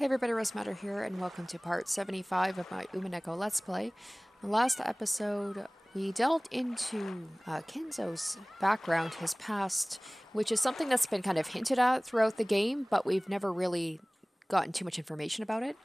Hey everybody, Rosematter here, and welcome to part 75 of my Umineko Let's Play. The last episode, we delved into uh, Kinzo's background, his past, which is something that's been kind of hinted at throughout the game, but we've never really gotten too much information about it.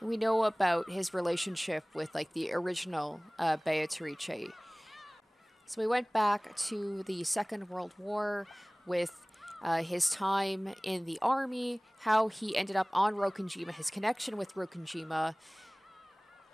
We know about his relationship with, like, the original uh, Beatrice. So we went back to the Second World War with uh, his time in the army, how he ended up on Rokkenjima, his connection with Rokkenjima,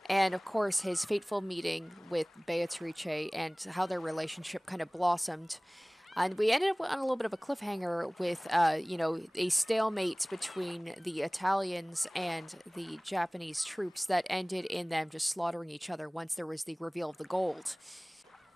and of course his fateful meeting with Beatrice and how their relationship kind of blossomed. And we ended up on a little bit of a cliffhanger with, uh, you know, a stalemate between the Italians and the Japanese troops that ended in them just slaughtering each other once there was the reveal of the gold.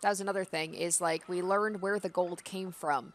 That was another thing, is like we learned where the gold came from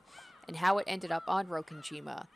and how it ended up on Rokkenjima.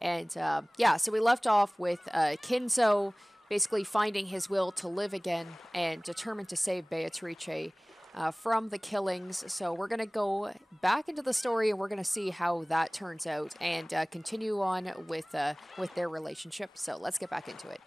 And uh, yeah, so we left off with uh, Kinzo basically finding his will to live again and determined to save Beatrice uh, from the killings. So we're going to go back into the story and we're going to see how that turns out and uh, continue on with, uh, with their relationship. So let's get back into it.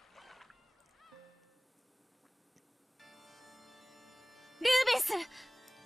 ルーベス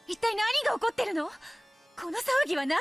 一体何が起こってるのこの騒ぎは何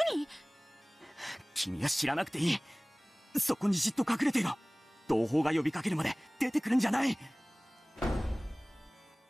君は知らなくていいそこにじっと隠れていろ同胞が呼びかけるまで出てくるんじゃない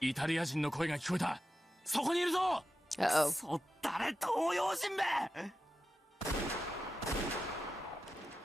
イタリア人の声が聞こえたそこにいるぞ Uh-oh. そ誰東洋人め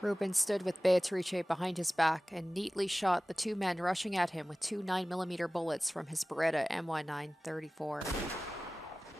Reuben stood with Beatrice behind his back and neatly shot the two men rushing at him with two 9mm bullets from his Beretta M1934.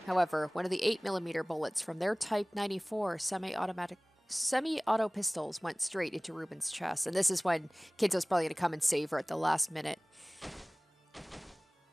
However, one of the 8mm bullets from their Type 94 semi-automatic semi-auto pistols went straight into Ruben's chest, and this is when Kinzo's probably going to come and save her at the last minute.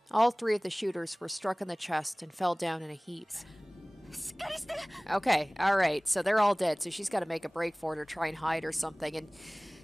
All three of the shooters were struck in the chest and fell down in a heap. Okay, alright, so they're all dead, so she's got to make a break for it or try and hide or something, and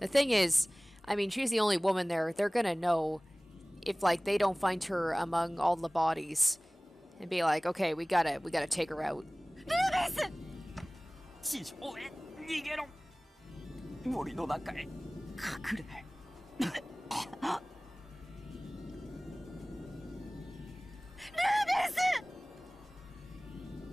the thing is, I mean, she's the only woman there, they're going to know if, like, they don't find her among all the bodies and be like, okay, we gotta, we gotta take her out. ルーベンス地上へ逃げろ森の中へ隠れ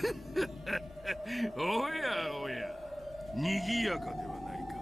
おやおや賑やかではないか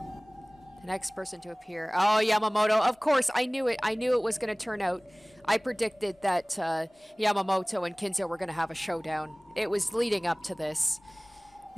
The next person to appear. Oh, Yamamoto. Of course, I knew it. I knew it was going to turn out. I predicted that uh, Yamamoto and Kinzo were going to have a showdown. It was leading up to this.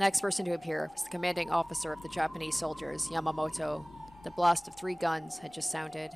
Next person to appear was the commanding officer of the Japanese soldiers, Yamamoto. The blast of three guns had just sounded.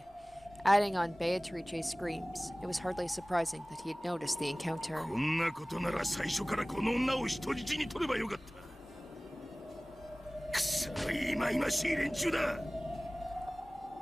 Adding on Beatrice's screams, it was hardly surprising that he had noticed the encounter.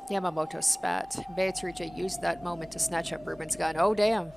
Yamamoto spat. Beatrice used that moment to snatch up Ruben's gun. Oh, damn.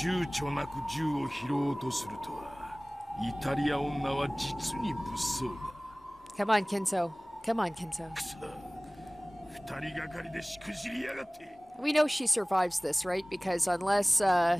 躊躇なく銃を拾おうとするとはイタリア女は実に物騒だ Come on, Kinzo. Come on, Kinzo. くそ二人がかりでしくじりやがって We know she survives this, right? Because unless, uh...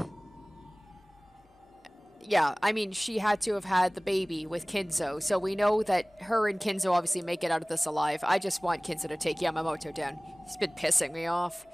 Yeah, I mean, she had to have had the baby with Kinzo, so we know that her and Kinzo obviously make it out of this alive. I just want Kinzo to take Yamamoto down. He's been pissing me off.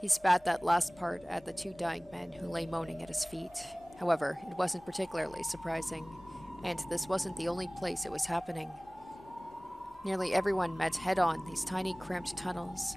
He spat that last part at the two dying men who lay moaning at his feet. However, it wasn't particularly surprising, and this wasn't the only place it was happening. Nearly everyone met head on these tiny, cramped tunnels.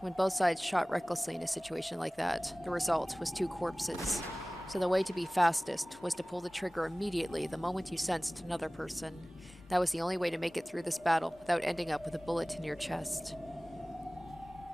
When both sides shot recklessly in a situation like that, the result was two corpses. So the way to be fastest was to pull the trigger immediately the moment you sensed another person. That was the only way to make it through this battle without ending up with a bullet in your chest.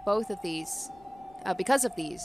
Both of these, uh, because of these,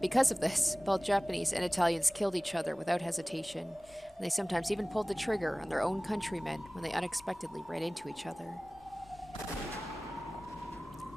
because of this, both Japanese and Italians killed each other without hesitation, and they sometimes even pulled the trigger on their own countrymen when they unexpectedly ran into each other.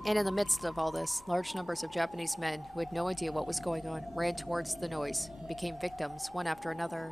And in the midst of all this, large numbers of Japanese men who had no idea what was going on ran towards the noise and became victims one after another.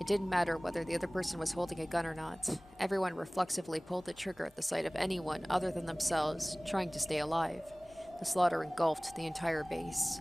It didn't matter whether the other person was holding a gun or not. Everyone reflexively pulled the trigger at the sight of anyone other than themselves trying to stay alive. The slaughter engulfed the entire base.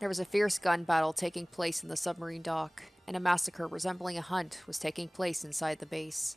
There was a fierce gun battle taking place in the submarine dock. and a massacre resembling a hunt was taking place inside the base.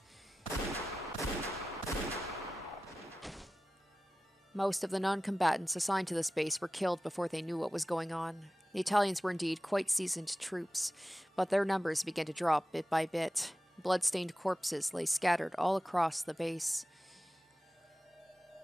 Most of the non combatants assigned to this base were killed before they knew what was going on. The Italians were indeed quite seasoned troops, but their numbers began to drop bit by bit. Blood-stained corpses lay scattered all across the base.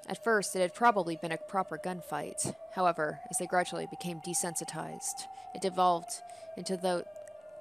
At first, it had probably been a proper gunfight. However, as they gradually became desensitized, it devolved into the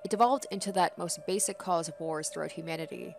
it devolved into that most basic cause of wars throughout humanity,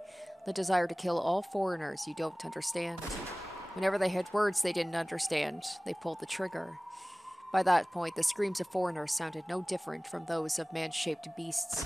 the desire to kill all foreigners you don't understand. Whenever they had words they didn't understand, they pulled the trigger. By that point, the screams of foreigners sounded no different from those of man-shaped beasts.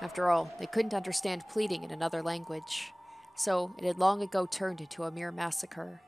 After all, they couldn't understand pleading in another language. So, it had long ago turned into a mere massacre.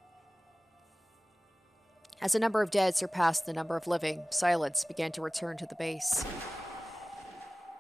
As the number of dead surpassed the number of living, silence began to return to the base.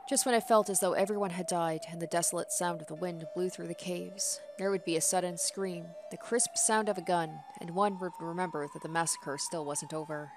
Just when I felt as though everyone had died and the desolate sound of the wind blew through the caves, there would be a sudden scream, the crisp sound of a gun, and one would remember that the massacre still wasn't over.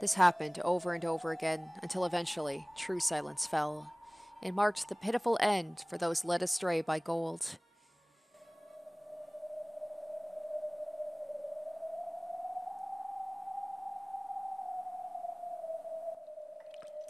This happened over and over again until eventually true silence fell. It marked the pitiful end for those led astray by gold.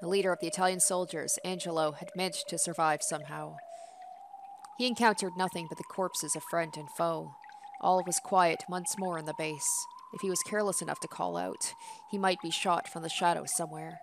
The leader of the Italian soldiers, Angelo, had managed to survive somehow. He encountered nothing but the corpses of friend and foe. All was quiet once more in the base. If he was careless enough to call out, he might be shot from the shadows somewhere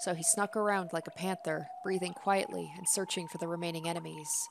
so he snuck around like a panther, breathing quietly and searching for the remaining enemies.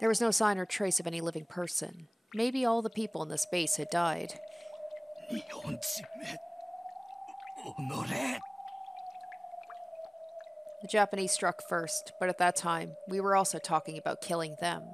There was no sign or trace of any living person. Maybe all the people in this base had died. The Japanese struck first, but at that time, we were also talking about killing them.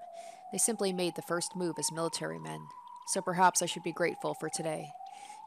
They simply made the first move as military men, so perhaps I should be grateful for today.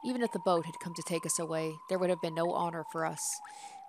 Even if the boat had come to take us away, there would have been no honor for us.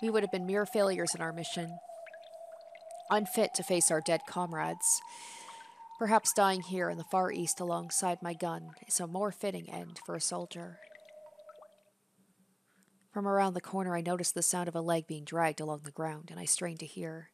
We would have been mere failures in our mission, unfit to face our dead comrades. Perhaps dying here in the Far East alongside my gun is a more fitting end for a soldier. From around the corner, I noticed the sound of a leg being dragged along the ground, and I strained to hear.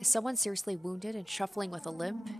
Is someone seriously wounded and shuffling with a limp?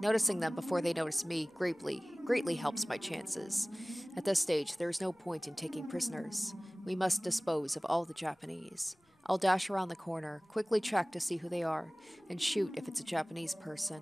Noticing them before they notice me greatly, greatly helps my chances. At this stage, there is no point in taking prisoners. We must dispose of all the Japanese. I'll dash around the corner, quickly check to see who they are, and shoot if it's a Japanese person.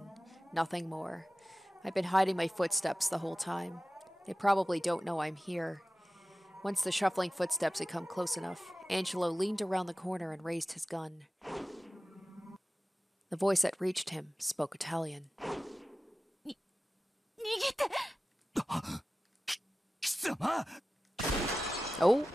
Nothing more. I've been hiding my footsteps the whole time. They probably don't know I'm here. Once the shuffling footsteps had come close enough, Angelo leaned around the corner and raised his gun. The voice that reached him spoke Italian. 逃げて貴様 Oh!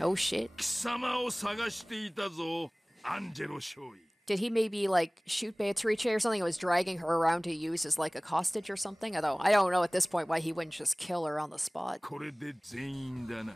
oh shit. 貴様を探していたぞアンジェロ少尉 Did he maybe like shoot Beatrice or something and was dragging her around to use as like a hostage or something? Although I don't know at this point why he wouldn't just kill her on the spot. これで全員だな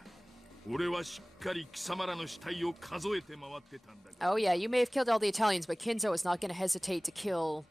俺はしっかり貴様らの死体を数えて回ってたんだ Oh yeah, you may have killed all the Italians, but Kinzo is not going to hesitate to kill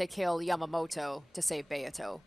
to kill Yamamoto to save Beato.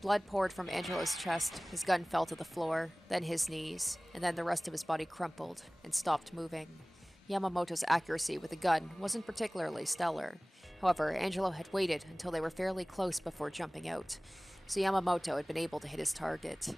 Blood poured from Angelo's chest, his gun fell to the floor, then his knees, and then the rest of his body crumpled and stopped moving. Yamamoto's accuracy with the gun wasn't particularly stellar. However, Angelo had waited until they were fairly close before jumping out, so Yamamoto had been able to hit his target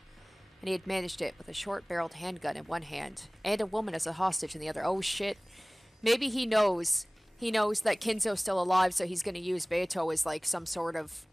and he had managed it with a short-barreled handgun in one hand and a woman as a hostage in the other. Oh shit. Maybe he knows. He knows that Kinzo's still alive, so he's gonna use Beato as like some sort of...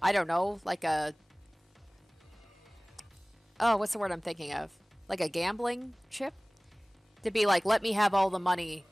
I don't know, like a... Oh, what's the word I'm thinking of? Like a gambling chip? To be like, let me have all the money,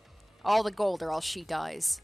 all the gold, or else she dies.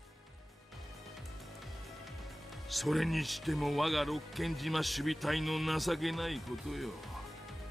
それにしても我が六軒島守備隊の情けないことよ。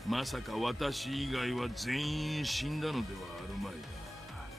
まさか私以外は全員死んだのではあるまい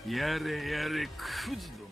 なやれやれクズども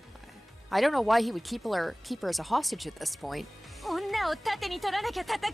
I don't know why he would keep her keep her as a hostage at this point. 女を盾に取らなきゃ戦えない。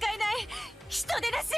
人手だし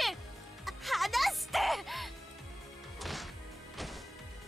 離して。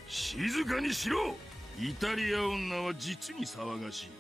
静かにしろ。イタリア女は実に騒がしい。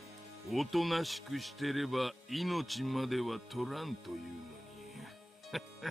おとなしくしてれば命までは取らんというのに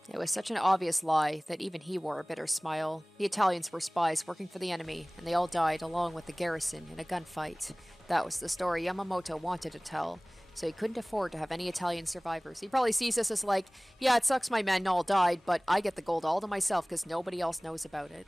It was such an obvious lie that even he wore a bitter smile. The Italians were spies working for the enemy, and they all died along with the garrison in a gunfight. That was the story Yamamoto wanted to tell, so he couldn't afford to have any Italian survivors. He probably sees this as like, yeah, it sucks my men all died, but I get the gold all to myself because nobody else knows about it.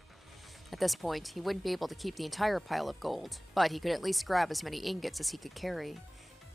At this point, he wouldn't be able to keep the entire pile of gold, but he could at least grab as many ingots as he could carry.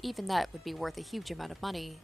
Even that would be worth a huge amount of money.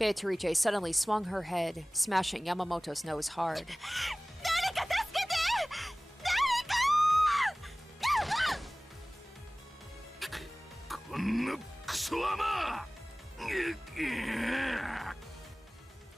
Beatrice suddenly swung her head, smashing Yamamoto's nose hard.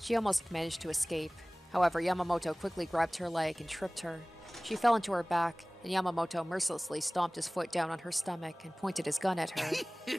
She almost managed to escape. However, Yamamoto quickly grabbed her leg and tripped her. She fell into her back, and Yamamoto mercilessly stomped his foot down on her stomach and pointed his gun at her.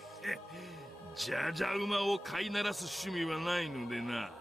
じゃじゃ馬を飼いならす趣味はないのでな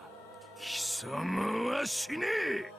貴様は死ねえ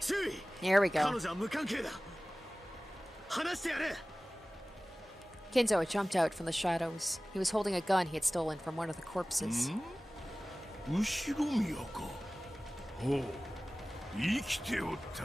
注意 There we 彼 go. 女は無関係だ話してやれ Kinzo had jumped out from the shadows. He was holding a gun he had stolen from one of the corpses. 後ろ宮かほう生きておった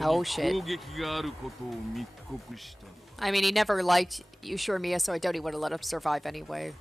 Oh shit. I mean, he never liked Ushiromiya, so I doubt he would have let him survive anyway.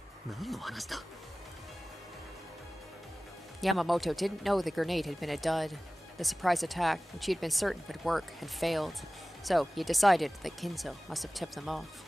Yamamoto didn't know the grenade had been a dud. The surprise attack, which he had been certain would work, had failed. So he decided that Kinzo must have tipped them off.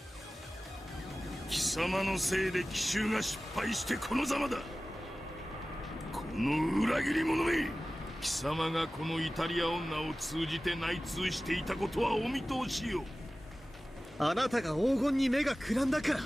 貴様のせいで奇襲が失敗してこのざまだこの裏切り者め貴様がこのイタリア女を通じて内通していたことはお見通しよ。あなたが黄金に目がくらんだから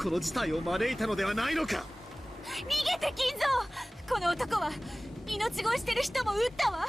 この事態を招いたのではないのか。逃げて金蔵。この男は命乞いしてる人も撃ったわ。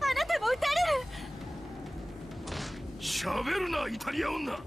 あなたも撃たれる。喋るなイタリア女。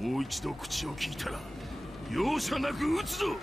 もう一度口を聞いたら容赦なく撃つぞ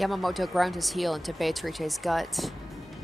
Yamamoto ground his heel into Beatrice's gut.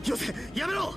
よせやめろ!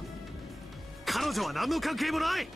彼女は何の関係もない!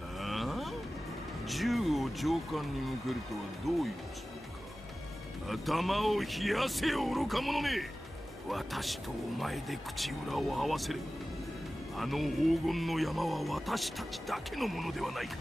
ああ?銃を上官に向けるとはどういうつもりか?頭を冷やせよ愚か者め!私とお前で口裏を合わせればあの黄金の山は私たちだけのものではないか!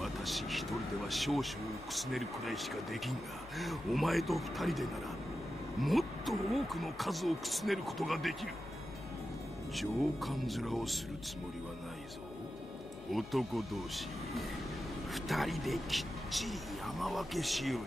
私一人では少々をくすねるくらいしかできんがお前と二人でならもっと多くの数をくすねることができる。上官面をするつもりはないぞ。男同士二人できっちり山分けしようじゃない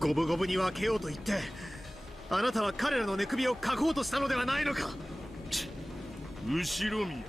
か。五分五分に分けようと言ってあなたは彼らの寝首をかこうとしたのではないのか。ち後ろ宮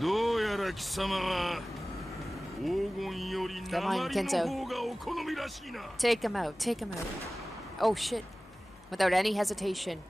どうやら貴様は黄金より鉛.の方がお好みらしいな。Take him out, take him out. Oh shit. Without any hesitation,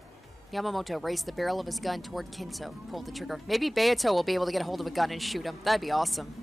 Yamamoto raised the barrel of his gun toward Kinzo, pulled the trigger. Maybe Beato will be able to get a hold of a gun and shoot him. That'd be awesome.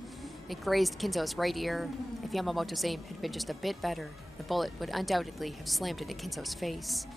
It grazed Kinzo's right ear. If Yamamoto's aim had been just a bit better, the bullet would undoubtedly have slammed into Kinzo's face.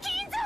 Kinzo!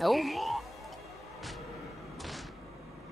Oh,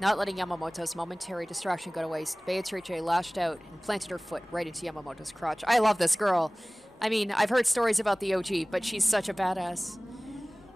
not letting Yamamoto's momentary distraction go to waste, Beatrice lashed out and planted her foot right into Yamamoto's crotch. I love this girl. I mean, I've heard stories about the OG, but she's such a badass.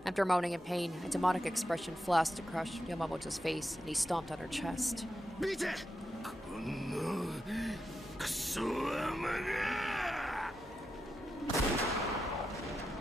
After moaning in pain, a demonic expression flashed across Yamamoto's face, and he stomped on her chest.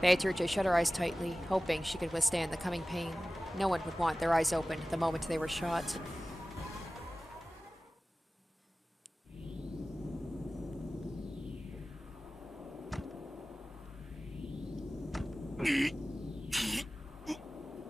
Beatrice shut her eyes tightly, hoping she could withstand the coming pain. No one would want their eyes opened the moment they were shot.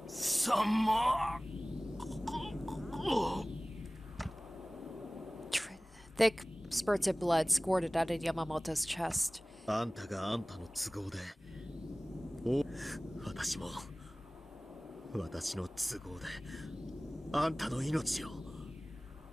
様 Tr- Thick spurts of blood squirted out of Yamamoto's chest. あんたがあんたの都合でお私も 私の都合であんたの命を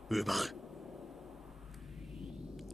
奪う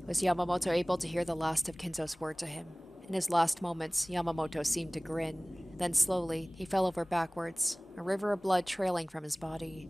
Was Yamamoto able to hear the last of Kinzo's word to him? In his last moments, Yamamoto seemed to grin. Then slowly, he fell over backwards, a river of blood trailing from his body.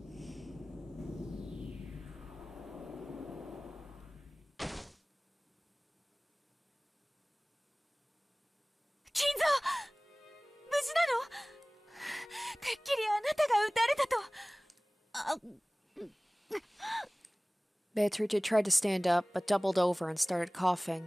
Beatrice tried to stand up, but doubled over and started coughing.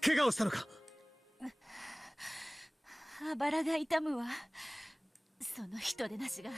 怪我をしたのか?あばらが痛むわ。その人でなしが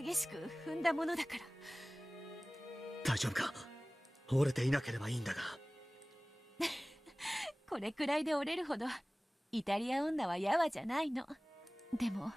激しく踏んだものだから。大丈夫か?折れていなければいいんだが。これくらいで折れるほどイタリア女はやわじゃないの。でも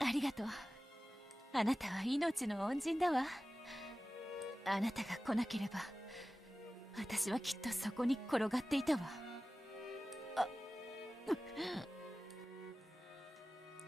ありがとう。あなたは命の恩人だわ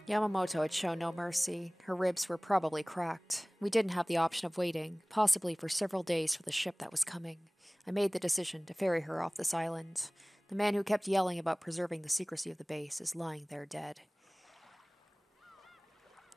Yamamoto had shown no mercy. Her ribs were probably cracked. We didn't have the option of waiting, possibly for several days for the ship that was coming. I made the decision to ferry her off this island. The man who kept yelling about preserving the secrecy of the base is lying there dead.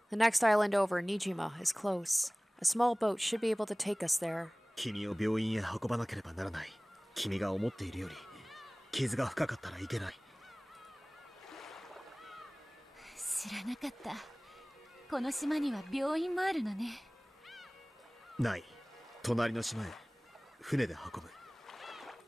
The next island over, Niijima, is close. A small boat should be able to take us there. 君を病院へ運ばなければならない。君が思っているより傷が深かったらいけない。知らなかった。この島には病院もあるのね。ない。隣の島へ。船で運ぶ。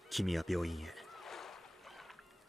君は病院へ。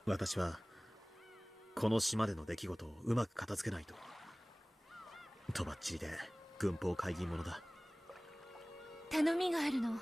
私はこの島での出来事をうまく片付けないと。とばっちりで軍法会議者だ 頼みがあるの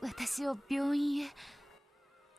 私を病院へ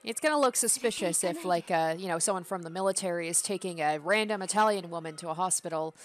It's gonna look suspicious if, like, uh, you know, someone from the military is taking a random Italian woman to a hospital.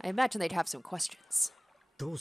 I imagine they'd have some questions. ど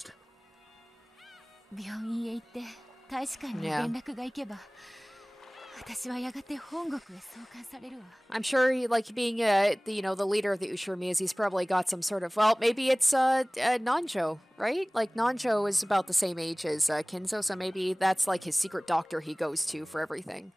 I'm sure, like being uh, a you know the leader of the Ushiromiyas, he's probably got some sort of well, maybe it's uh, uh Nanjo, right? Like Nanjo is about the same age as uh, Kinzo, so maybe that's like his secret doctor he goes to for everything,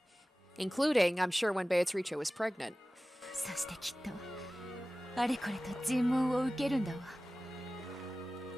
including I'm sure when Beatrice was pregnant. そしてきっとあれこれと尋問を受けるんだわ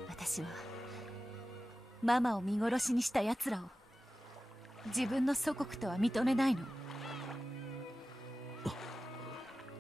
私はママを見殺しにした奴らを自分の祖国とは認めないの。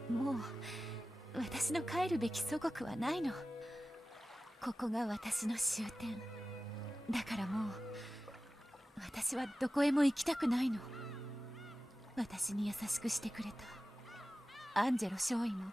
もう私の帰るべき祖国はないの。ここが私の終点。だからもう私はどこへも行きたくないの。私に優しくしてくれた。アンジェロ少尉も。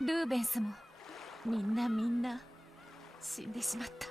ルーベンスも。みんなみんな死んでしまった。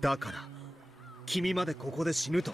だから君までここで死ぬと。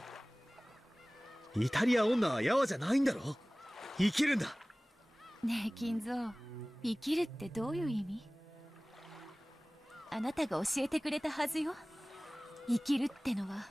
イタリア女はヤワじゃないんだろ？生きるんだ。ねえ金蔵生きるってどういう意味？あなたが教えてくれたはずよ。生きるってのは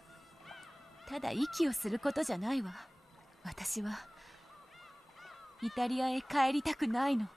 ただ息をすることじゃないわ。私はイタリアへ帰りたくないの。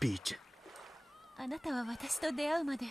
ビーチ。ェあなたは私と出会うまで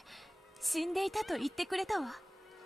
死んでいたと言ってくれたわ。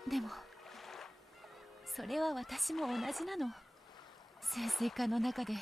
でもそれは私も同じなの。潜水艦の中で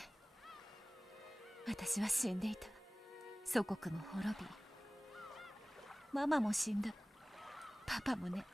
私は死んでいた。祖国も滅びママも死んだ。パパもね。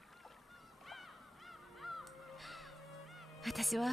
私は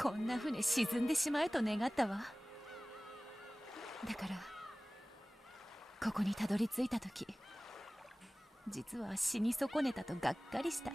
こんな船沈んでしまえと願ったわ。だからここにたどり着いた時実は死に損ねたとがっかりした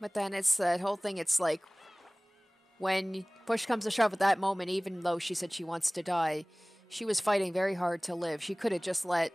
But then it's that whole thing, it's like, when push comes to shove at that moment, even though she said she wants to die, she was fighting very hard to live. She could have just let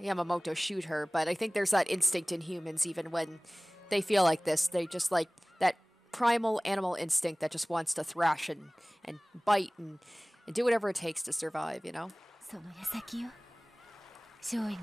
Yamamoto shoot her, but I think there's that instinct in humans, even when they feel like this. They just like that primal animal instinct that just wants to thrash and, and bite and, and do whatever it takes to survive, you know? その矢先よ少尉が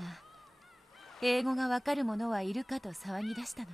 英語がわかる者はいるかと騒ぎ出したの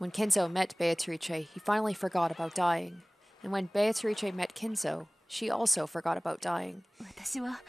When Kinzo met Beatrice, he finally forgot about dying. And when Beatrice met Kinzo, she also forgot about dying. 私は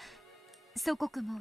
祖国も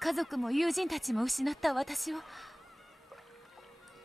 家族も友人たちも失った私を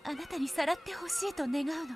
あなたにさらってほしいと願うの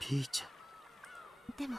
ピーチャでも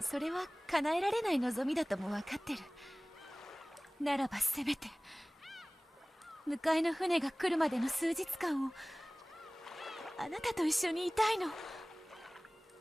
それは叶えられない望みだとも分かってる。ならばせめて迎えの船が来るまでの数日間をあなたと一緒にいたいの。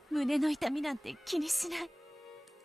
胸の痛みなんて気にしない。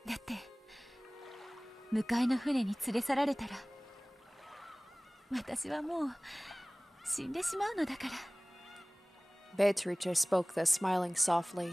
だって迎えの船に連れ去られたら私はもう死んでしまうのだから。Beatrice spoke this, smiling softly.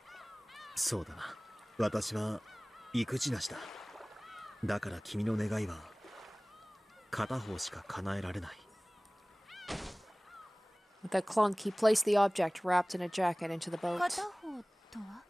そうだな私は育児なしだだから君の願いは片方しか叶えられない With a clunk, he placed the object wrapped in a jacket into the boat. 片方とは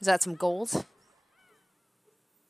Is that some gold?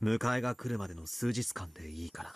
迎えが来るまでの数日間でいいから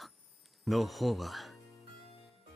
の方は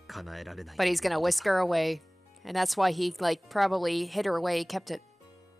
叶えられない But he's gonna whisk her away. And that's why he, like, probably hid her away, kept it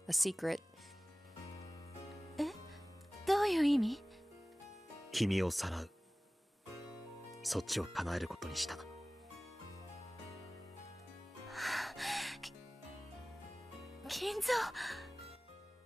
a secret. いう意味君をさらうそっちを叶えることにした金蔵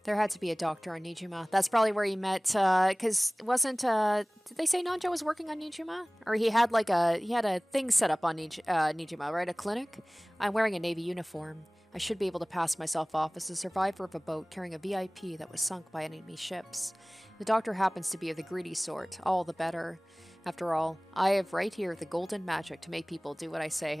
There had to be a doctor on Niijima. That's probably where he met, because uh, wasn't, uh, did they say Nanjo was working on Niijima? Or he had like a, he had a thing set up on Nij uh, Niijima, right? A clinic? I'm wearing a Navy uniform. I should be able to pass myself off as a survivor of a boat carrying a VIP that was sunk by enemy ships. The doctor happens to be of the greedy sort, all the better. After all, I have right here the golden magic to make people do what I say.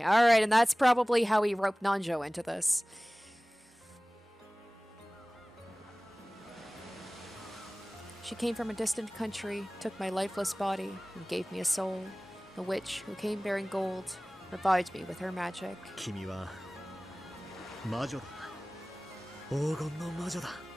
Alright, and that's probably how he roped Nanjo into this. She came from a distant country, took my lifeless body, and gave me a soul. The witch, who came bearing gold, revived me with her magic. 君は魔女だ黄金の魔女だええ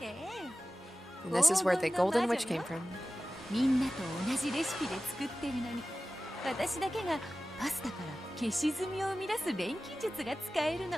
And this is where the Oh, golden witch came from. みんなと同じレシピで作ってるのに。私だけがパスタから消し炭を生み出す錬金術が使えるの。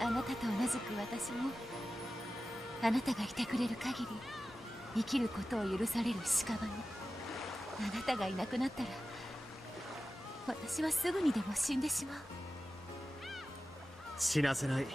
あなたと同じく私も。あなたがいてくれる限り生きることを許される屍。あなたがいなくなったら私はすぐにでも死んでしまう。死なせない。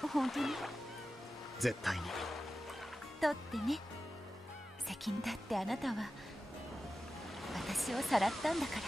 本当に？絶対に。だってね。責任だってあなたは私をさらったんだから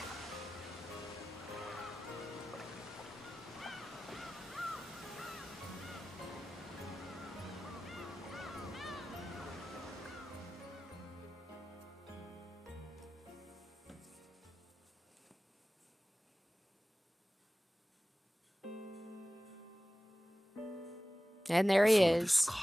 And there he is. か。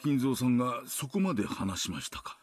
金蔵さんがそこまで話しましたか？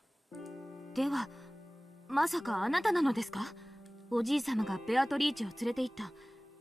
ではまさかあなたなのですか？おじい様がベアトリーチェを連れて行った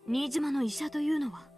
新島の医者というのは。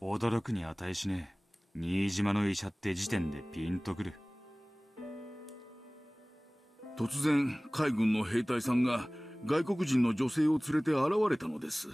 驚くに値しねえ。新島の医者って時点でピンとくる。突然海軍の兵隊さんが外国人の女性を連れて現れたのです。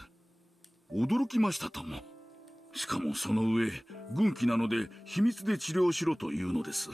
驚きましたともしかもその上軍機なので秘密で治療しろというのです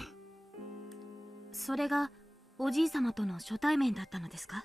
それがおじい様との初対面だったのですか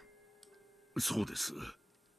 そうです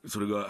それが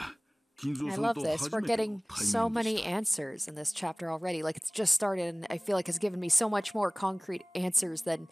金蔵 I さん love と this. 初 We're めて getting の so 対面で many した answers in this chapter already. Like it's just started, and I feel like it's given me so much more concrete answers than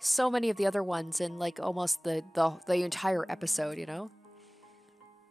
so many of the other ones in like almost the the, the entire episode. You know?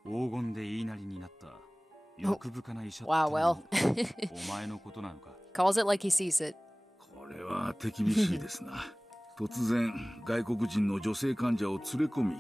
黄金で言いなりになった欲深な医者って Wow. の Well, も お前のことなのか？Calls it like he sees it. これは手厳しいですな。突然外国人の女性患者を連れ込み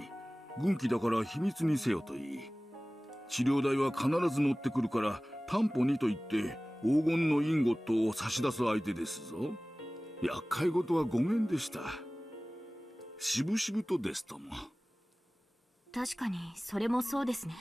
軍機だから秘密にせよと言い治療代は必ず持ってくるから担保にと言って黄金のインゴットを差し出す相手ですぞ。厄介事はごめんでした。しぶしぶとですとも。確かにそれもそうですね。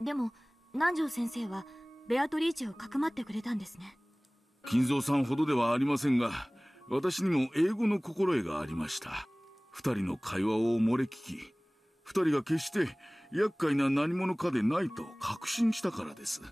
でも南條先生はベアトリーチェをかくまってくれたんですね。金蔵さんほどではありませんが私にも英語の心得がありました。二人の会話を漏れ聞き二人が決して厄介な何者かでないと確信したからです。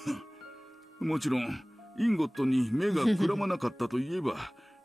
もちろんインゴットに目がくらまなかったといえば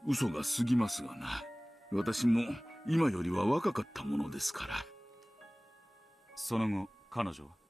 嘘が過ぎますがな。私も今よりは若かったものですから。その後彼女は？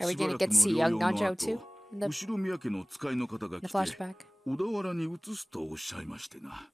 Are we しば gonna らく get to の see 療 young 養の Nanjo 後 too? In the, 後ろ宮家の使いの方が the 来て flashback? 小田原に移すとおっしゃいましてな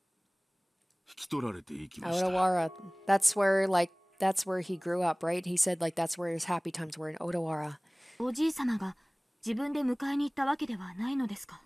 引き取られていきました Odawara. That's where, like, that's where he grew up, right? He said, like, that's where his happy times were in Odawara. おじい様が自分で迎えに行ったわけではないのですか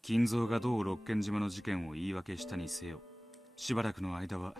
金蔵がどう六軒島の事件を言い訳したにせよしばらくの間は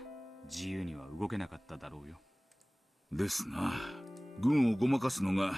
自由には動けなかっただろうよですな軍をごまかすのが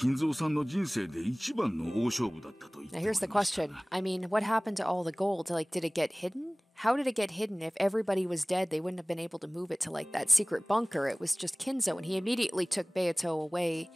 金蔵さんの人生で一番の大勝負だったと言って Now, おり here's the ました question. な I mean, what happened to all the gold? Like, did it get hidden? How did it get hidden? If everybody was dead, they wouldn't have been able to move it to, like, that secret bunker. It was just Kinzo, and he immediately took Beato away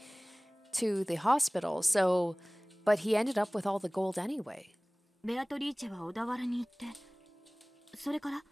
to the hospital. So, but he ended up with all the gold anyway. ベアトリーチェは小田原に行ってそれから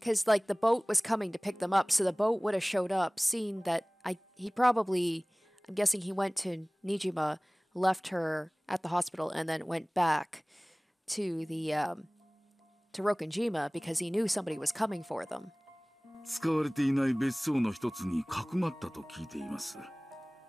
because like the boat was coming to pick them up so the boat would have showed up seen that i he probably i'm guessing he went to nijima left her at the hospital and then went back to the um to rokanjima because he knew somebody was coming for them 使われていない別荘の一つにかくまったと聞いています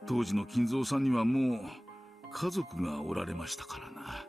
当時の金蔵さんにはもう家族がおられましたからな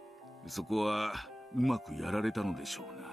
そこはうまくやられたのでしょうな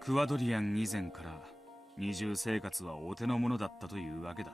クワドリアン以前から二重生活はお手の物だったというわけだ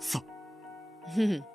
さ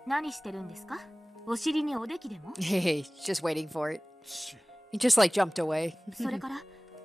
何してるんですかお尻におできでも he's just waiting for it し he just like jumped away それから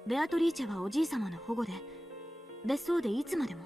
ベアトリーチェはおじい様の保護で別荘でいつまでも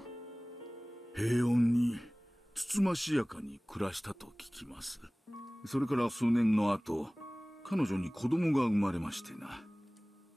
平穏につつましやかに暮らしたと聞きますそれから数年の後彼女に子供が生まれましてな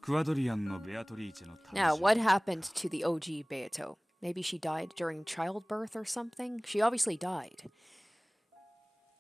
クワドリアンのベアトリーチェの誕 now 生 what happened to the og beato maybe she died during childbirth or something she obviously died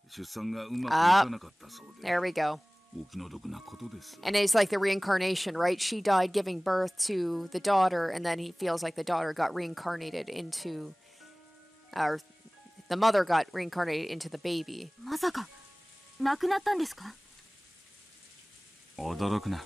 出産がうまくいかなかったそうで there we go お気の毒なことです And it's like the reincarnation, right? She died giving birth to the daughter, and then he feels like the daughter got reincarnated into, or the mother got reincarnated into the baby. まさか亡くなったんですか驚くな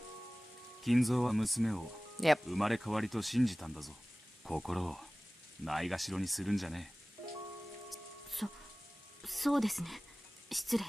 金蔵は娘を Yep. 生まれ変わりと信じたんだぞ心を ないがしろにするんじゃねそそうですね。失礼。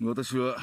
私は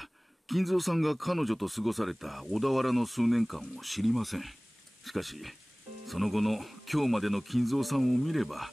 金蔵さんが彼女と過ごされた小田原の数年間を知りません。しかしその後の今日までの金蔵さんを見れば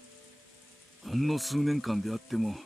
ほんの数年間であっても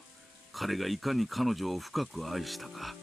彼がいかに彼女を深く愛したか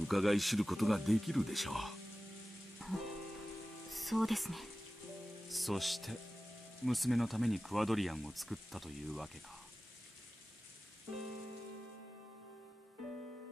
伺い知ることができるでしょう。そうですねそして娘のためにクワドリアンを作ったというわけか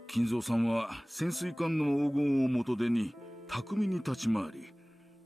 金蔵さんは潜水艦の黄金を元手に巧みに立ち回り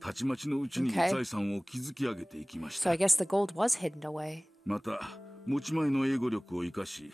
たちまちのうちに Okay. 財産を築き上げていきまし So た I guess the gold was hidden away. また持ち前の英語力を生かし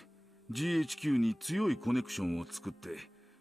GHQ に強いコネクションを作って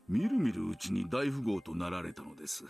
みるみるうちに大富豪となられたのです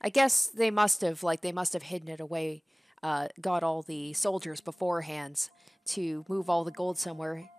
I guess they must have, like, they must have hidden it away, uh, got all the soldiers beforehand to move all the gold somewhere,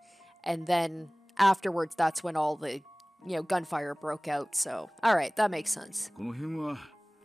and then afterwards, that's when all the, you know, gunfire broke out. So, all right, that makes sense. この辺は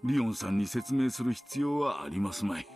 リオンさんに説明する必要はありますまい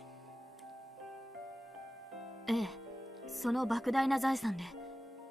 ええその莫大な財産で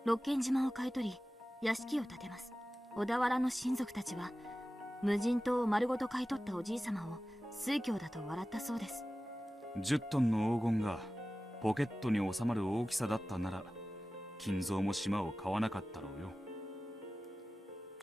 六軒島を買い取り屋敷を建てます小田原の親族たちは 無人島を丸ごと買い取ったおじい様を水郷だと笑ったそうです10トンの黄金がポケットに収まる大きさだったなら金蔵も島を買わなかったろうよ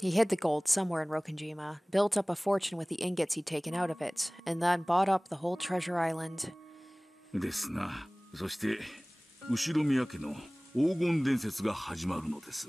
He hid the gold somewhere in Rokanjima, built up a fortune with the ingots he'd taken out of it, and then bought up the whole treasure island. ですなそして後ろ宮家の黄金伝説が始まるのです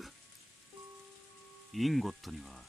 インゴットには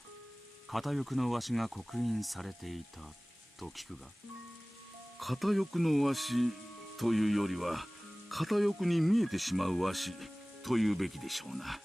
片翼のわしが刻印されていたと聞くが片翼のわしというよりは片翼に見えてしまうわしというべきでしょうな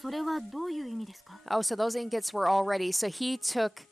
それはどういう意味ですか Oh, so those ingots were already. So he took.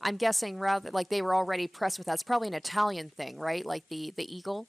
I'm guessing rather like they were already pressed with that. It's probably an Italian thing, right? Like the the eagle,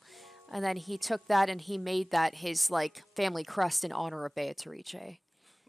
and then he took that and he made that his like family crest in honor of Beatrice.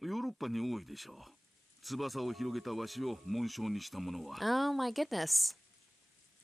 ヨーロッパに多いでしょう翼を広げたわしを紋章にしたものは Oh my goodness.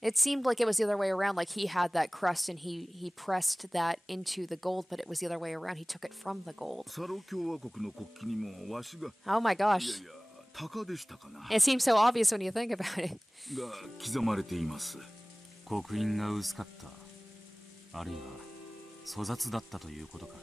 It seemed like it was the other way around. Like he had that crest and he he pressed that into the gold, but it was the other way around. He took it from the gold. サロ共和国の国旗にもわしが Oh my gosh. いや鷹でしたかな It seems so obvious when you think about it. が刻まれています刻印が薄かったあるいは粗雑だったということか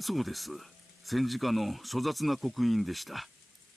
そうです戦時下の粗雑な刻印でした。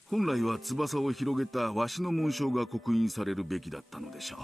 本来は翼を広げたわしの紋章が刻印されるべきだったのでしょ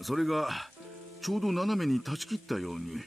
う。それがちょうど斜めに断ち切ったように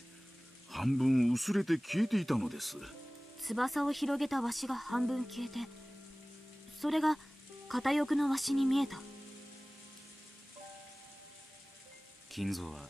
半分薄れて消えていたのです。翼を広げたわしが半分消えてそれが片翼のわしに見えた。金蔵は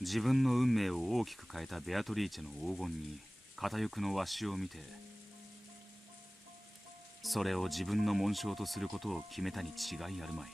自分の運命を大きく変えたベアトリーチェの黄金に片翼のわしを見てそれを自分の紋章とすることを決めたに違いあるまい。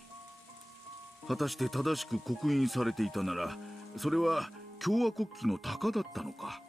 果たして正しく刻印されていたならそれは共和国旗の鷹だったのか？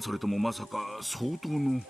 それともまさか相当の？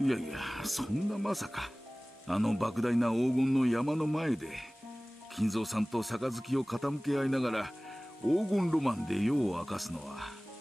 いやいやそんなまさか。あの莫大な黄金の山の前で金蔵さんと杯を傾け合いながら黄金ロマンで夜を明かすのは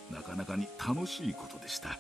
なかなかに楽しいことでした。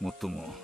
もっとも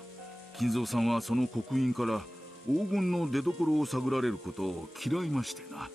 金蔵さんはその刻印から黄金の出所を探られることを嫌いましてな。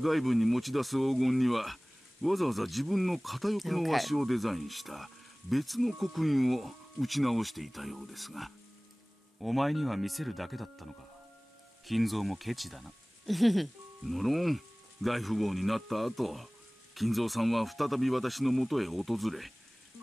外部に持ち出す黄金にはわざわざ自分の片翼の和紙をデザインした別の刻印を打ち直していたようですが。お前には見せるだけだったのか。金蔵もケチだな。無論大富豪になった後金蔵さんは再び私のもとへ訪れ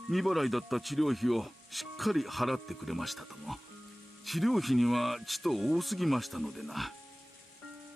未払いだった治療費をしっかり払ってくれましたとも治療費にはちと多すぎましたのでな。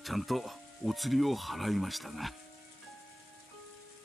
ちゃんとお釣りを払いましたが。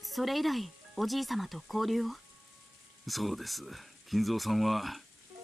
それ以来おじい様と交流を？そうです。金蔵さんは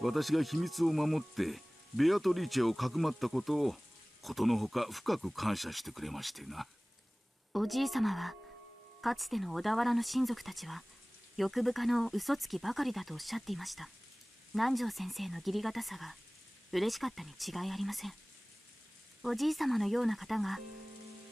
私が秘密を守ってベアトリーチェをかくまったことをことのほか深く感謝してくれましてな。おじい様はかつての小田原の親族たちは欲深の嘘つきばかりだとおっしゃっていました。南條先生の義理堅さが嬉しかったに違いありません。おじい様のような方が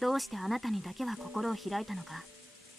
どうしてあなたにだけは心を開いたのか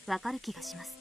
わかる気がします。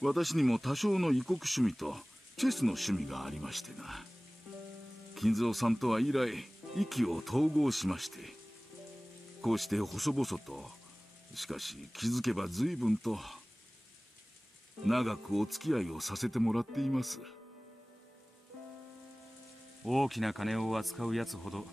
私にも多少の異国趣味とチェスの趣味がありましてな。金蔵さんとは以来意気を統合しましてこうして細々としかし気づけば随分と長くお付き合いをさせてもらっています。大きな金を扱うやつほど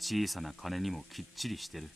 小さな金にもきっちりしてる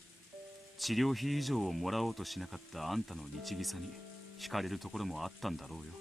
治療費以上をもらおうとしなかったあんたの日義さに惹かれるところもあったんだろうよ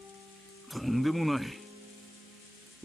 とんでもない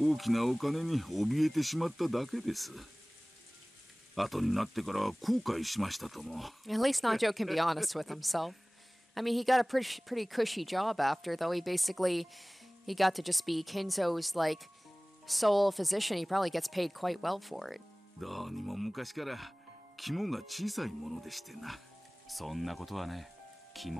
大きなお金に怯えてしまっただけです後になってから後悔しましたとも At least Najo can be honest with himself. I mean, he got a pretty pretty cushy job after, though. He basically he got to just be Kinzo's like sole physician, he probably gets paid quite well for it.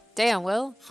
Damn, Will.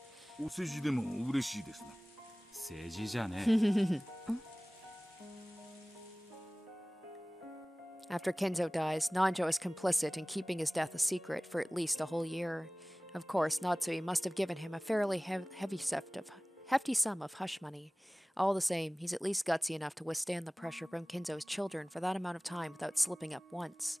After Kinzo dies, Nanjo is complicit in keeping his death a secret for at least a whole year. Of course, Natsuhi must have given him a fairly he heavy set of hefty sum of hush money. All the same, he's at least gutsy enough to withstand the pressure from Kinzo's children for that amount of time without slipping up once.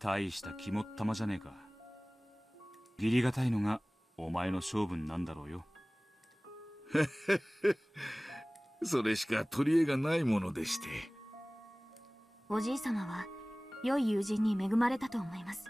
大した肝っ玉じゃねえか義理がたいのがお前の性分なんだろうよそれしか取り柄がないものでしておじい様は良い友人に恵まれたと思います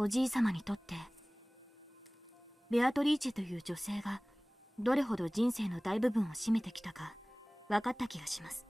おじい様にとってベアトリーチェという女性がどれほど人生の大部分を占めてきたか分かった気がします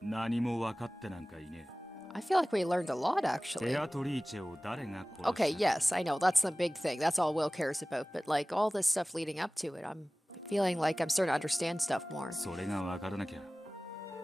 何も分かってなんかいね I feel like we learned a lot え actually. テアトリーチェを誰が殺した Okay, yes, I know. That's the big thing. That's all Will cares about. But like all this stuff leading up to it, I'm feeling like I'm starting to understand stuff more. それが分からなきゃ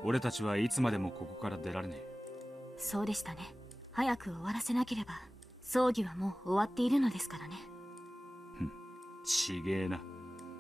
俺たちはいつまでもここから出られねえそうでしたね早く終わらせなければ葬儀はもう終わっているのですからね。ちげえな。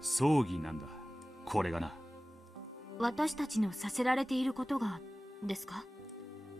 葬儀なんだ。これがな。私たちのさせられていることがですか？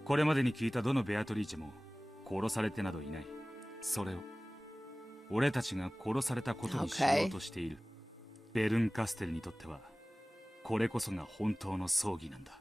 これまでに聞いたどのベアトリーチェも殺されてなどいない。それを俺たちが殺されたことにしようとしている、ベルンカステルにとってはこれこそが本当の葬儀なんだ。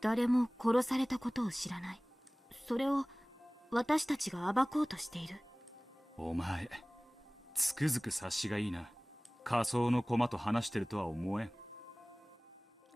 誰も殺されたことを知らない。それを私たちが暴こうとしているお前つくづく察しがいいな仮想の駒と話してるとは思えん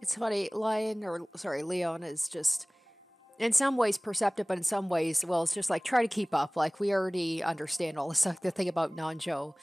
It's funny, Lion, or sorry, Leon is just in some ways perceptive, but in some ways, well, it's just like try to keep up. Like we already understand all the stuff. The thing about Nanjo.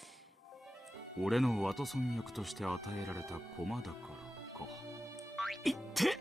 俺のワトソン役として与えられた駒だからかいって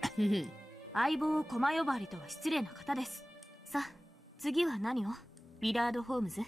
相棒を駒呼ばわりとは失礼な方ですさあ次は何を？ウィラード・ホームズ？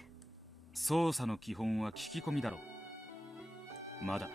捜査の基本は聞き込みだろう。まだ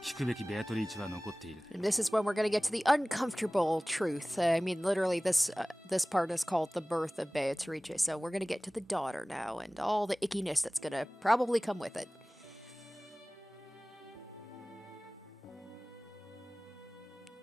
聞くべきベアトリーチは残っている。This is when we're going to get to the uncomfortable truth. I mean literally this、uh, this part is called the birth of Beatrice so we're going to get to the daughter now and all the ickiness that's going to probably come with it.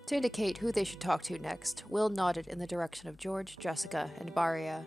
To indicate who they should talk to next, Will nodded in the direction of George, Jessica, and Maria.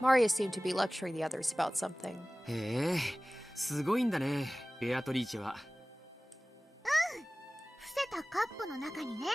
Maria seemed to be lecturing the others about something. へえすごいんだねベアトリーチェは伏せたカップの中にね。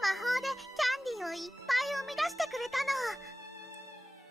魔法でキャンディーをいっぱい生み出してくれたの。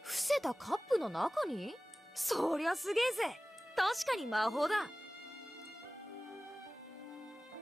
伏せたカップの中に？そりゃすげえぜ。確かに魔法だ。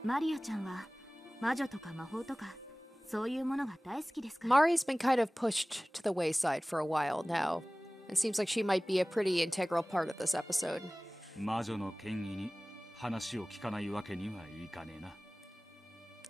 マリアちゃんは魔女とか魔法とか Mari's been kind of pushed to the wayside for a while now. It seems like she might be a pretty integral part of this episode.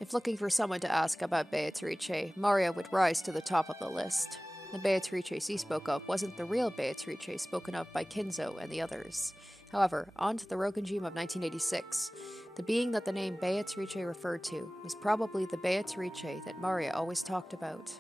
If looking for someone to ask about Beatrice, Maria would rise to the top of the list. The Beatrice he spoke of wasn't the real Beatrice spoken of by Kinzo and the others. However, on to the Rokkenjima of 1986. The being that the name Beatrice referred to was probably the Beatrice that Maria always talked about.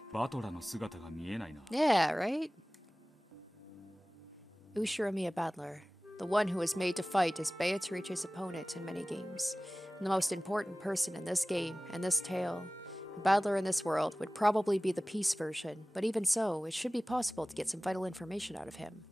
Yeah, right? Ushiromiya Battler, the one who is made to fight as Beatrice's opponent in many games, and the most important person in this game and this tale. A battler in this world would probably be the piece version, but even so, it should be possible to get some vital information out of him.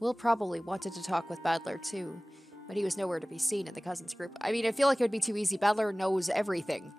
Will probably wanted to talk with Battler too, but he was nowhere to be seen in the cousins group. I mean, I feel like it would be too easy. Battler knows everything.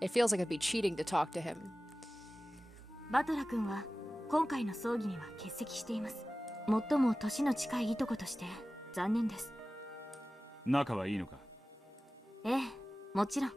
It feels like it'd be cheating to talk to him. バトラ君は今回の葬儀には欠席しています最も年の近いいとことして残念です仲はいいのかええもちろん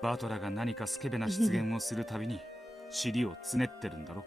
バトラが何かスケベな出現をするたびに尻をつねってるんだろ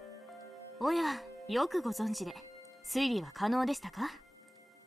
おやよくご存知で推理は可能でしたか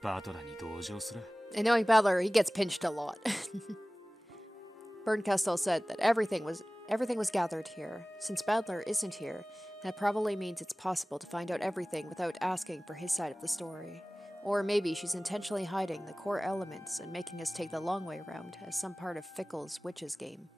バトラに同情する。And knowing Battler, he gets pinched a lot. Bernkastel said that everything was everything was gathered here. Since Battler isn't here, that probably means it's possible to find out everything without asking for his side of the story. Or maybe she's intentionally hiding the core elements and making us take the long way around as some part of Fickle's witches game.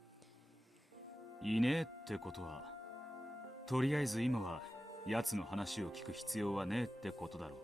いねえってことは、とりあえず今は奴の話を聞く必要はねえってことだろ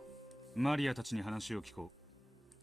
う。マリアたちに話を聞こう。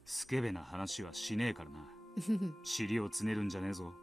スケベな話はしねえからな。尻をつねるんじゃねえぞ。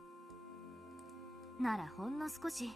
ならほんの少し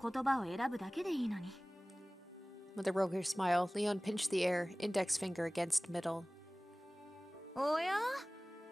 言葉を選ぶだけでいいのに。With a roguish smile, Leon pinched the air, index finger against middle. おや？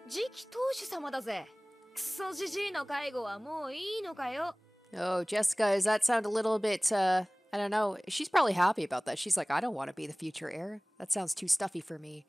次期当主様だぜ。クソじじいの介護はもういいのかよ。Oh, Jessica, does that sound a little bit, uh, I don't know. She's probably happy about that. She's like, I don't want to be the future heir. That sounds too stuffy for me.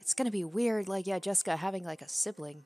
It's gonna be weird, like, yeah, Jessica having like a sibling.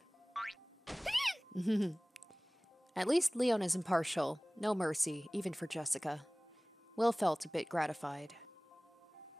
At least Leon is impartial. No mercy, even for Jessica. Will felt a bit gratified.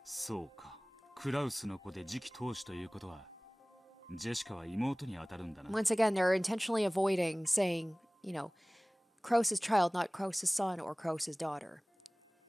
そうか クラウスの子で次期当主ということはジェシカは妹に当たるんだな Once again, they're intentionally avoiding saying, you know, Kroos' child, not Kroos' son or Kroos' daughter.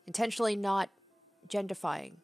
Intentionally not gendifying.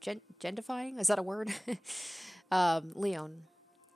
Gen- gendifying? Is that a word? um, Leon.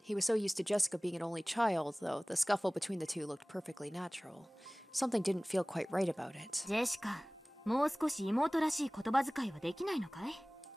He was so used to Jessica being an only child, though, the scuffle between the two looked perfectly natural. Something didn't feel quite right about it. ジェシカもう少し妹らしい言葉遣いはできないのかい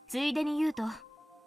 ついでに言うと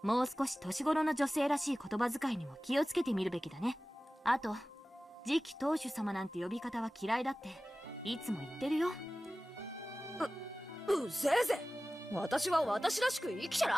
もう少し年頃の女性らしい言葉遣いにも気をつけてみるべきだねあと次期当主様なんて呼び方は嫌いだっていつも言ってるようせえぜ私は私らしく生きちゃら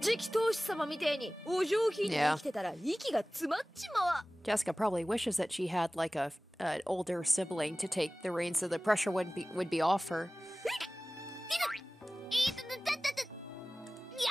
次期当主様みてえにお上品に生きてたら息が詰まっちまわ Jessica probably wishes that she had like a an older sibling to take the reins so the pressure would be would be off her.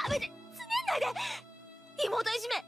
やめてつねんないで妹いじめ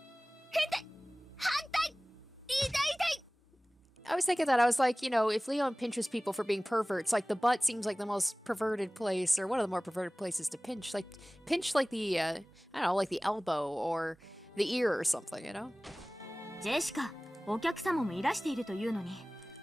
was thinking that I was like, you know, if Leon pinches people for being perverts, like the butt seems like the most perverted place, or one of the more perverted places to pinch. Like pinch like the, uh, I don't know, like the elbow or the ear or something, you know. ジェシカお客様もいらしているというのに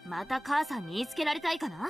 また母さんに言いつけられたいかな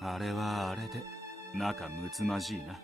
あれはあれで仲睦まじいな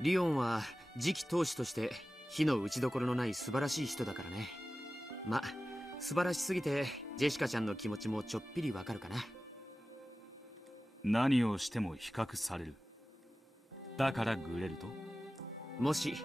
リオンは次期当主として 火の打ちどころのない素晴らしい人だからね。ま素晴らしすぎてジェシカちゃんの気持ちもちょっぴりわかるかな。何をしても比較される。だからグレると？もし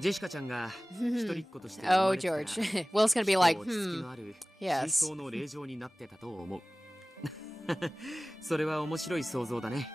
ジェシカちゃんが一人っ子として生 Oh, まれてたら George. Will's hmm. 真相の令状になってたと思う。それは面白い想像だね。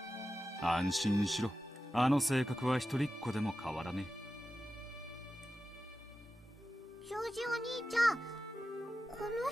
安心しろ。あの性格は一人っ子でも変わらね庄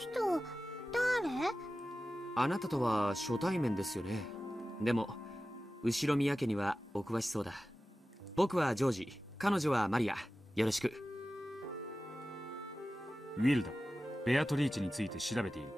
人誰？あなたとは初対面ですよね。でも後ろ宮家にはお詳しそうだ。僕はジョージ。彼女はマリア。よろしく。ウィルだベアトリーチェについて調べている。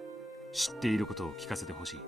知っていることを聞かせてほしい。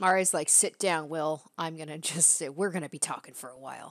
Mari's like, sit down, Will. I'm gonna just sit. We're gonna be talking for a while. ほらね。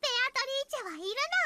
ベアトリーチェはいるの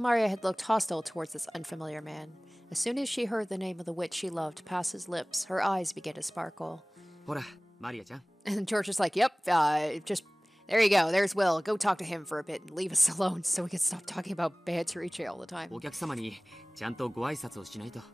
Maria had looked hostile towards this unfamiliar man. As soon as she heard the name of the witch she loved pass his lips, her eyes began to sparkle. Hora, Maria-chan. And George is like, yep, uh, just, there you go, there's Will. Go talk to him for a bit and leave us alone so we can stop talking about Banteriche all the time. お客様にちゃんとご挨拶をしないと。こん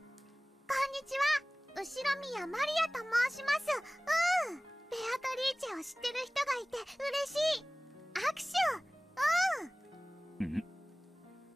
にちは、右代宮マリアと申します。うん。ベアトリーチェを知ってる人がいて嬉しい。握手うん。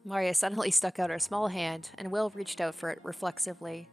Maria suddenly stuck out her small hand, and Will reached out for it reflexively.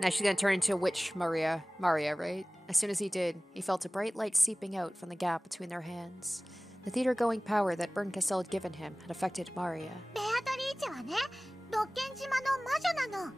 Now she's gonna turn into a witch Maria. Maria, right? As soon as he did, he felt a bright light seeping out from the gap between their hands. The theater going power that Bernkastel had given him had affected Maria. 六軒島の魔女なの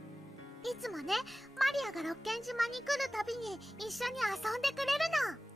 いつもねマリアが六軒島に来るたびに一緒に遊んでくれるの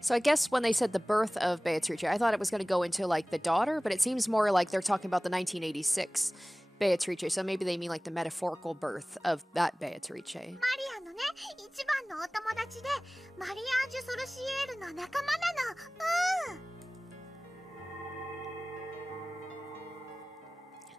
so I guess when they said the birth of Beatrice, I thought it was going to go into like the daughter, but it seems more like they're talking about the 1986 Beatrice. So maybe they mean like the metaphorical birth of that Beatrice.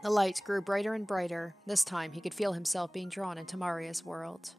The lights grew brighter and brighter. This time, he could feel himself being drawn into Maria's world.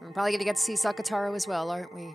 We're probably going to get to see Sakutaro as well, aren't we?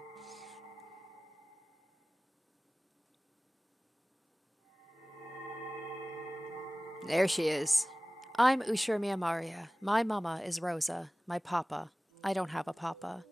There she is. I'm Ushiromiya Maria. My mama is Rosa. My papa. I don't have a papa.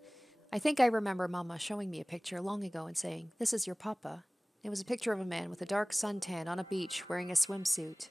I think I remember mama showing me a picture long ago and saying, This is your papa. It was a picture of a man with a dark suntan on a beach wearing a swimsuit.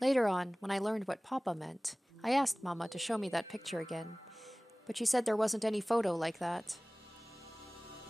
Later on, when I learned what papa meant, I asked mama to show me that picture again. But she said there wasn't any photo like that.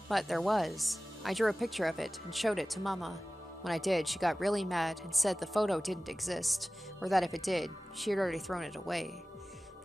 But there was. I drew a picture of it and showed it to mama. When I did, she got really mad and said the photo didn't exist, or that if it did, she had already thrown it away.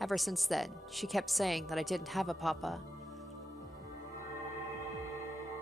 Ever since then, she kept saying that I didn't have a papa.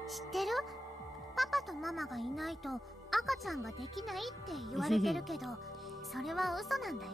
知ってるパパとママがいないと赤ちゃんができないって言われてるけど それは嘘なんだよ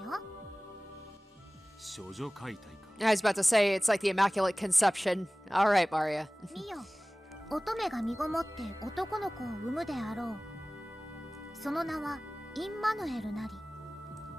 少女解体か I was about to say it's like the Immaculate Conception. All right, Maria. ミよ乙女が身ごもって男の子を産むであろう その名はインマヌエルなり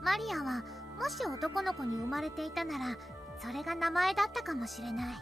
マリアはもし男の子に生まれていたならそれが名前だったかもしれない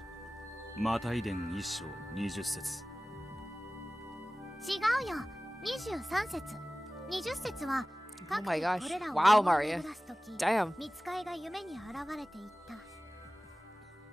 マタイ伝一章20節違うよ23節20節は Oh gosh. これらを Wow. 出す時 Damn. 見つかいが夢に現れていった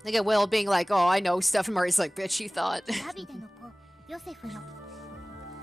Look at Will being like, oh, I know stuff. And Maria's like, bitch, you thought.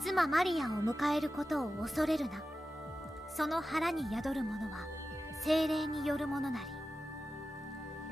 妻マリアを迎えることを恐れるな。その腹に宿るものは精霊によるものなり。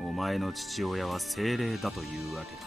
お前の父親は精霊だというわけだ。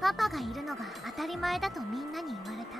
パパがいるのが当たり前だとみんなに言われた。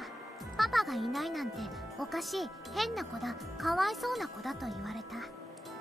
パパがいないなんておかしい変な子だかわいそうな子だと言われた。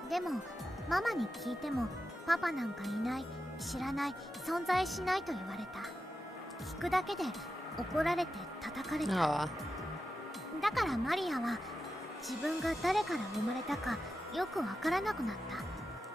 でもママに聞いてもパパなんかいない知らない存在しないと言われた。聞くだけで怒られて叩かれた.だからマリアは自分が誰から生まれたかよくわからなくなっ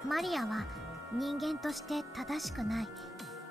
た。マリアは人間として正しくない。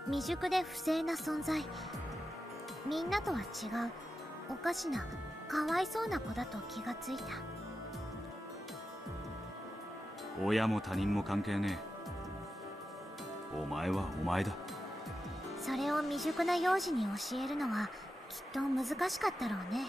未熟で不正な存在。みんなとは違う。おかしなかわいそうな子だと気がついた。親も他人も関係ねえ。お前はお前だそれを未熟な幼児に教えるのはきっと難しかったろうね。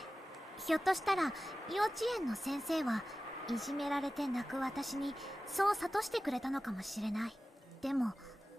ひょっとしたら幼稚園の先生はいじめられて泣く私にそう諭してくれたのかもしれない。でも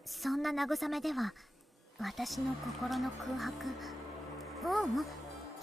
そんな慰めでは私の心の空白ううん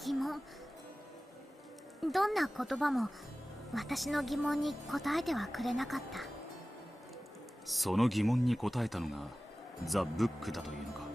疑問。どんな言葉も私の疑問に答えてはくれなかった。その疑問に答えたのがザ・ブックだというのか。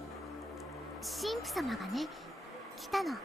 神父様がね来たの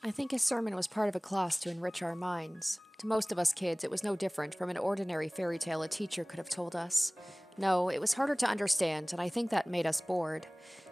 I think his sermon was part of a class to enrich our minds. To most of us kids, it was no different from an ordinary fairy tale a teacher could have told us. No, it was harder to understand, and I think that made us bored.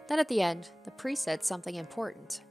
Then at the end, the priest said something important.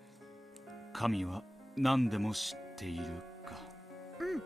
神は何でも知っているかうん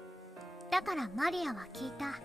だからマリアは聞いた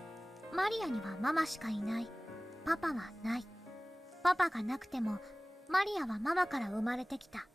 マリアにはママしかいないパパはないパパがなくてもマリアはママから生まれてきた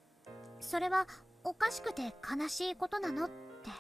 それはおかしくて悲しいことなのって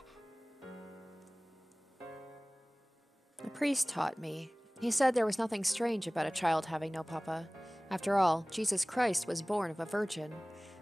The priest taught me. He said there was nothing strange about a child having no papa. After all, Jesus Christ was born of a virgin,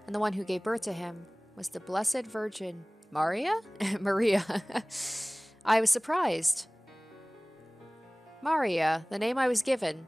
and the one who gave birth to him was the Blessed Virgin Maria? Maria. I was surprised. Maria, the name I was given,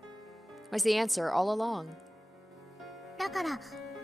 was the answer all along. だから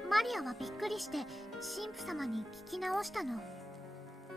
マリアはびっくりして神父様に聞き直したの。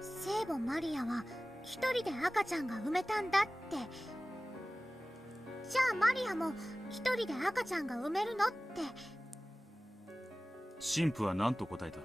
聖母マリアは一人で赤ちゃんが産めたんだって。じゃあマリアも一人で赤ちゃんが産めるのって。神父は何と答えた？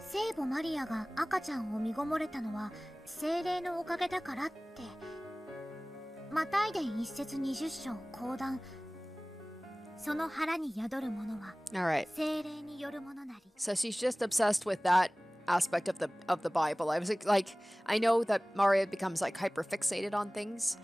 聖母マリアが赤ちゃんを身ごもれたのは精霊のおかげだからってマタイ伝一節二十章講談その腹に宿るものは All right. 精霊によるものなり So she's just obsessed with that aspect of the of the Bible. I was like, like I know that Maria becomes like hyper fixated on things.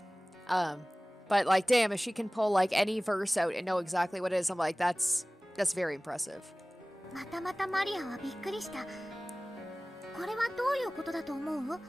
Um but like damn if she can pull like any verse out and know exactly what it is, I'm like that's that's very impressive. またまたマリアはびっくりしたこれはどういうことだと思う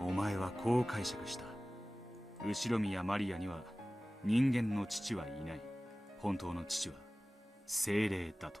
お前はこう解釈した後ろ宮マリアには人間の父はいない本当の父は精霊だと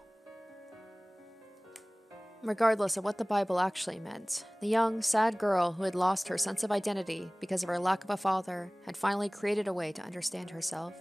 Regardless of what the Bible actually meant, the young, sad girl who had lost her sense of identity because of her lack of a father had finally created a way to understand herself.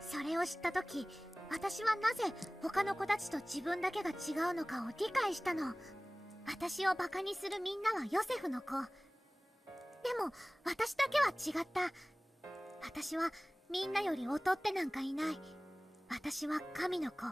それを知った時私はなぜ他の子たちと自分だけが違うのかを理解したの私をバカにするみんなはヨセフの子でも私だけは違った私はみんなより劣ってなんかいない私は神の子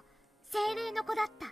精霊の子だった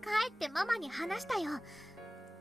帰ってママに話したよ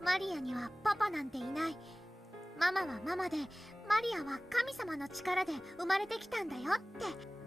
マリアにはパパなんていないママはママでマリアは神様の力で生まれてきたんだよって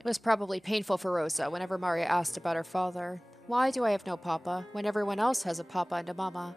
It was probably painful for Rosa whenever Maria asked about her father. Why do I have no papa when everyone else has a papa and a mama?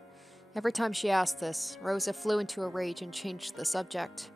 Every time she asked this, Rosa flew into a rage and changed the subject.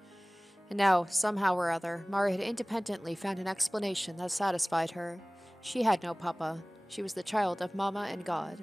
And now, somehow or other, Maria had independently found an explanation that satisfied her. She had no papa. She was the child of Mama and God.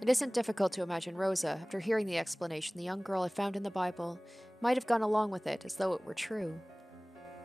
It isn't difficult to imagine Rosa, after hearing the explanation the young girl had found in the Bible, might have gone along with it as though it were true.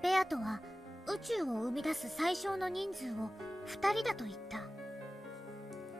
ベアトは宇宙を生み出す最小の人数を2人だと言った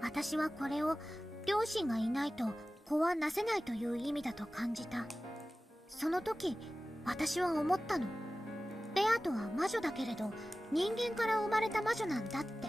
私はこれを両親がいないと子はなせないという意味だと感じた。その時私は思ったの。ベアとは魔女だけれど人間から生まれた魔女なんだって。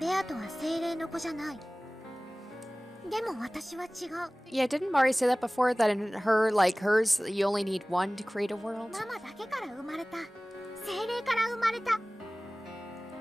ベアとは精霊の子じゃない。でも私は違う。Yeah, didn't Mari say that before? That in her, like hers, you only need one to create a world? ママだけから生まれた。精霊から生まれた。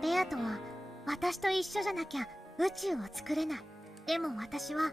ベアとは私と一緒じゃなきゃ宇宙を作れない。でも私は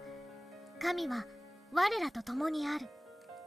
神は我らと共にある。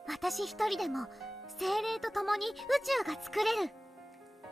私一人でも精霊と共に宇宙が作れる。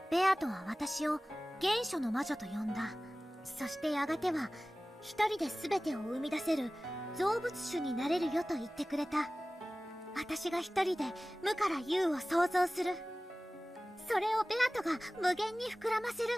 ベアとは私を原初の魔女と呼んだ。そしてやがては一人で全てを生み出せる。造物主になれるよと言ってくれた。私が一人で無から有を創造する。それをベアトが無限に膨らませる。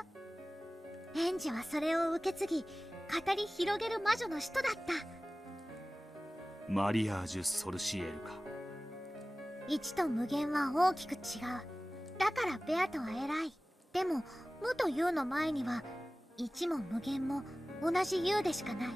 園児はそれを受け継ぎ語り広げる魔女の使徒だった。マリアージュ・ソルシエルか。1と無限は大きく違う。だからベアトは偉い。でも無と有の前には1も無限も同じ有でしかない。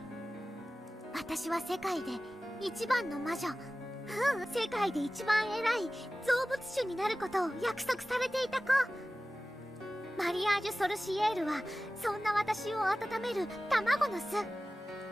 私は世界で一番の魔女。うん世界で一番偉い造物主になることを約束されていた子。マリアージュ・ソルシエールはそんな私を温める卵の巣。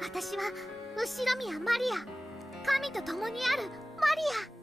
私は後ろ宮マリア。神と共にあるマリア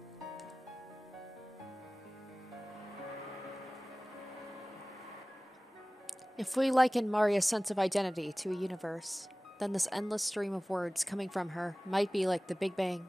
If we liken Maria's sense of identity to a universe, then this endless stream of words coming from her might be like the Big Bang.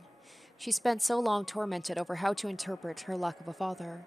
She spent so long tormented over how to interpret her lack of a father.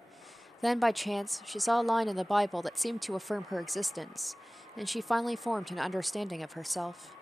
Then, by chance, she saw a line in the Bible that seemed to affirm her existence, and she finally formed an understanding of herself.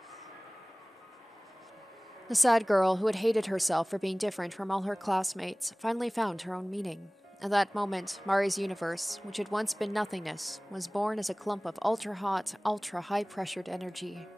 The sad girl, who had hated herself for being different from all her classmates, finally found her own meaning. At that moment, Maria's universe, which had once been nothingness, was born as a clump of ultra hot, ultra high pressured energy.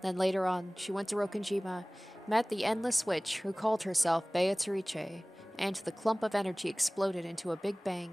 Then later on, she went to Rokkenjima, met the endless witch who called herself Beatrice, and the clump of energy exploded into a big bang,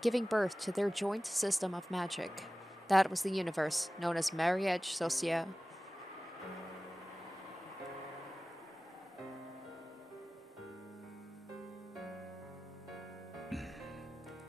giving birth to their joint system of magic. That was the universe known as Mariage Sorcière.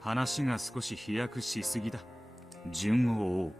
話が少し飛躍しすぎだ。順を追う。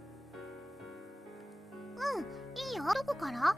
うんいいよ。どこから？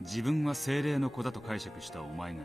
自分は精霊の子だと解釈したお前が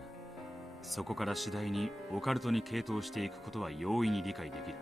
そこから次第にオカルトに傾倒していくことは容易に理解できる。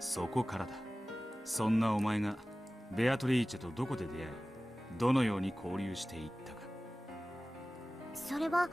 そこからだ。そんなお前がベアトリーチェとどこで出会いどのように交流していったか。それは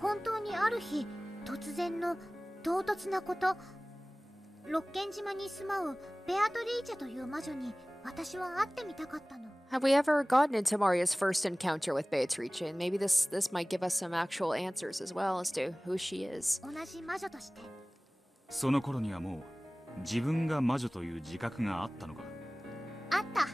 本当にある日突然の唐突なこと？六軒島に住まうベアトリーチェという魔女に私は会ってみたかったの Have we ever gotten into Maria's first encounter with Beatrice? And maybe this this might give us some actual answers as well as to who she is. 同じ魔女としてその頃にはもう自分が魔女という自覚があったのかあった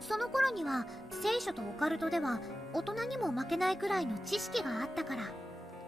その頃には聖書とオカルトでは大人にも負けないくらいの知識があったから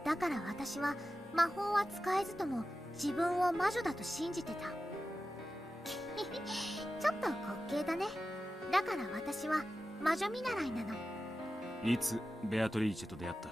だから私は魔法は使えずとも自分を魔女だと信じてた。ちょっと滑稽だね。だから私は魔女見習いなの。いつベアトリーチェと出会った？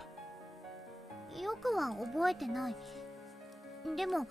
よくは覚えてない。でも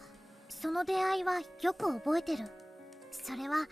その出会いはよく覚えてる。それは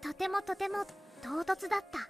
とてもとても唐突だった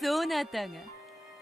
そなたが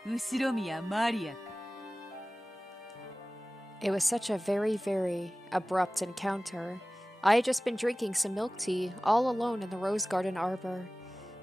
後ろ宮マリアか It was such a very, very abrupt encounter. I had just been drinking some milk tea all alone in the rose garden arbor.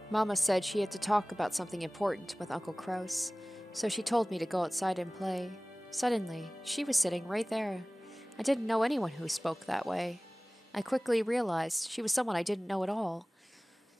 Mama said she had to talk about something important with Uncle Kraus, so she told me to go outside and play. Suddenly, she was sitting right there. I didn't know anyone who spoke that way. I quickly realized she was someone I didn't know at all.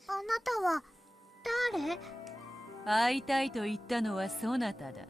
あなたは誰 会いたいと言ったのはそなただ。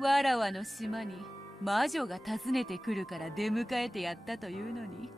わらわの島に魔女が訪ねてくるから出迎えてやったというのに。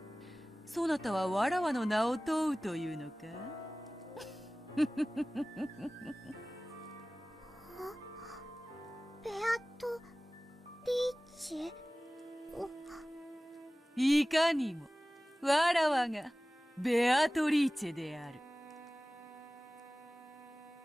そなたはわらわの名を問うというのか？ベアトリーチ？いかにもわらわがベアトリーチェである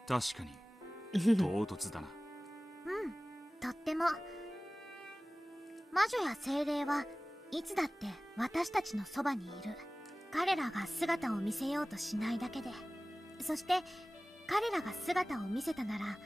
確かに。唐突だな。うんとっても。魔女や精霊はいつだって私たちのそばにいる。彼らが姿を見せようとしないだけで。そして彼らが姿を見せたなら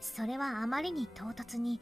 それはあまりに唐突に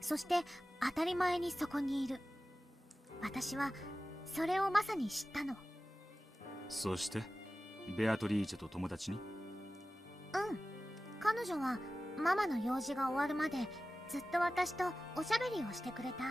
そして当たり前にそこにいる。私はそれをまさに知ったの。そしてベアトリーチェと友達に？うん彼女はママの用事が終わるまでずっと私とおしゃべりをしてくれた。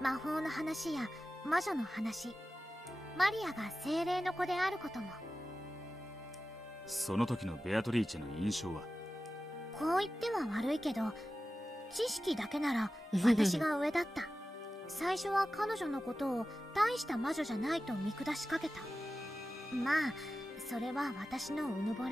魔法の話や魔女の話。マリアが精霊の子であることも。その時のベアトリーチェの印象は？こう言っては悪いけど知識だけなら私が上だった。最初は彼女のことを大した魔女じゃないと見下しかけた。まあそれは私のうぬぼれ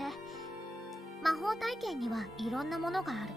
魔法体験にはいろんなものがある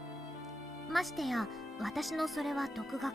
ましてや私のそれは独学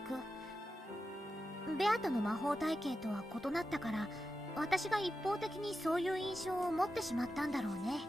ベアトの魔法体系とは異なったから私が一方的にそういう印象を持ってしまったんだろうね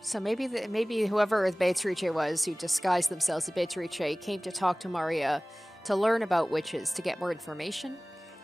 So maybe the, maybe whoever Beatrice was who disguised themselves as Beatrice came to talk to Maria to learn about witches to get more information.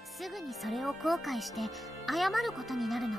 すぐにそれを後悔して謝ることになるの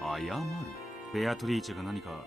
謝るベアトリーチェが何か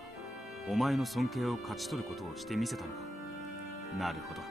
お前の尊敬を勝ち取ることをしてみせたのかなるほど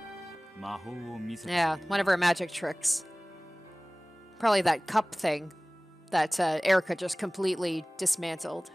魔法を見せ Yeah, one of her magic tricks. Probably that cup thing that uh, Erica just completely dismantled.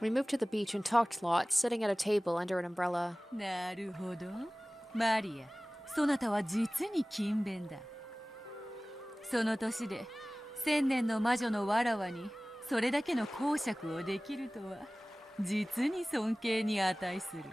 We moved to the beach and talked lots, sitting at a table under an umbrella. なるほどマリアそなたは実に勤勉だその年で千年の魔女のわらわに それだけの講釈をできるとは実に尊敬に値する。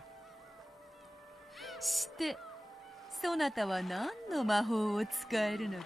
してそなたは何の魔法を使えるのか？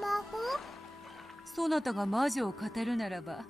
魔法？そなたが魔女を語るならば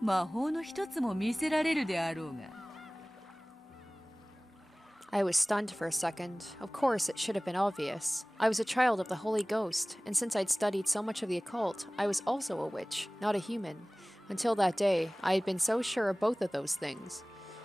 魔法の一つも見せられるであろうが I was stunned for a second. Of course, it should have been obvious. I was a child of the Holy Ghost, and since I'd studied so much of the occult, I was also a witch, not a human. Until that day, I had been so sure of both of those things.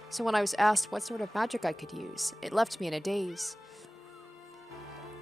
So when I was asked what sort of magic I could use, it left me in a daze.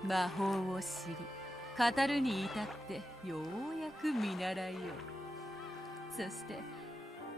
魔法を知り語るに至ってようやく見習いよそして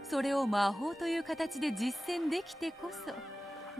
それを魔法という形で実践できてこそ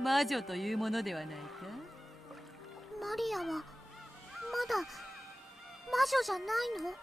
魔女というものではないか？マリアはまだ魔女じゃないの？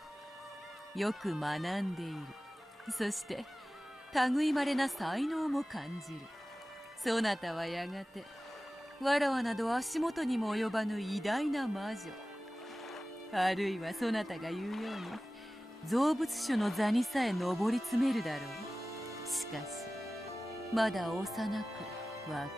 よく学んでいる。そして類まれな才能も感じる。そなたはやがてわらわなど足元にも及ばぬ偉大な魔女。あるいはそなたが言うように造物主の座にさえ上り詰めるだろう。しかしまだ幼く若い。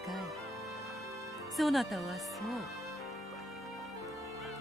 そなたはそ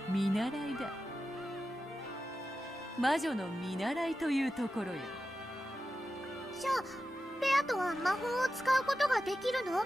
う。見習いだ。魔女の見習いというところよ。じゃあベアとは魔法を使うことができるの？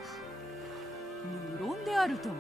無論であるとも。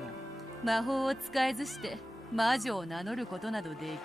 魔法を使えずして魔女を名乗ることなどできぬわ。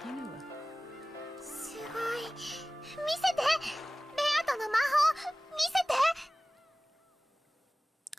すごい。見せて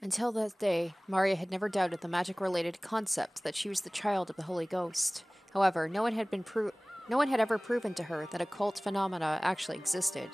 Until that day, Maria had never doubted the magic related concept that she was the child of the Holy Ghost. However, no one had been pro- no one had ever proven to her that occult phenomena actually existed.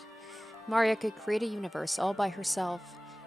Maria could create a universe all by herself.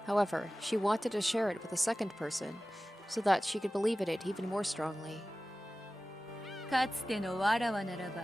However, she wanted to share it with a second person so that she could believe in it even more strongly. かつてのわらわならば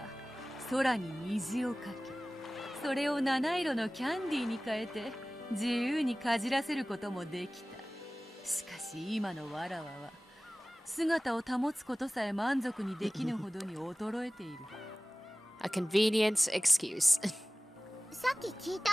空に虹をかけそれを七色のキャンディーに変えて自由にかじらせることもできた しかし今のわらわは姿を保つことさえ満足にできぬほどに衰えている。A convenience excuse. さっき聞いた。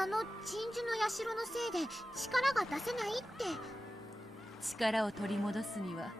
あの鎮守の社のせいで力が出せないって。力を取り戻すには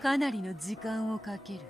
かなりの時間をかける。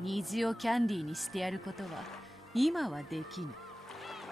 虹をキャンディーにしてやることは今はできぬ。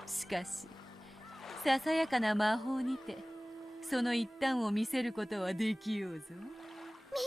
しかしささやかな魔法にてその一端を見せることはできようぞ。見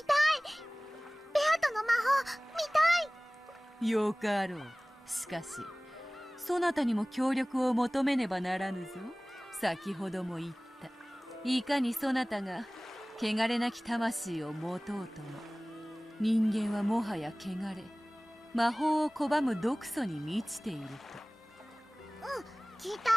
たい。ベアトの魔法見たい。よかろう。しかしそなたにも協力を求めねばならぬぞ。先ほども言った。いかにそなたが汚れなき魂を持とうとも。人間はもはや汚れ魔法を拒む毒素に満ちていると。聞いた。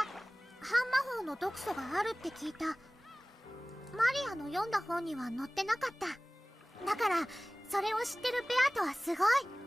半魔法の毒素があるって聞いたマリアの読んだ本には載ってなかっただからそれを知ってるベアトはすごい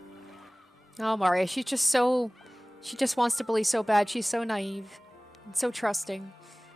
Oh, Maria, she's just so. She just wants to believe so bad. She's so naive and so trusting.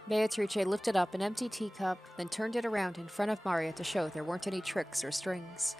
Beatrice lifted up an empty teacup, then turned it around in front of Maria to show there weren't any tricks or strings.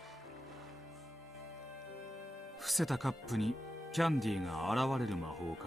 伏せたカップにキャンディーが現れる魔法か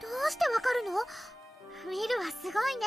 どうしてわかるのウィルはすごいね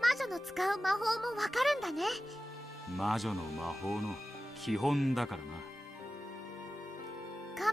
魔女の使う魔法もわかるんだね魔女の魔法の基本だからな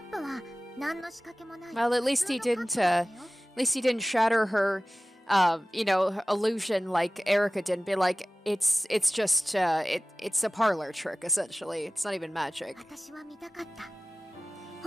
カップは何の仕掛けもない Well, at least he didn't. Uh, at least he didn't shatter her. Um, you know, illusion like Erica did. Be like, it's it's just uh, it it's a parlor trick essentially. It's not even magic. 私は見たかった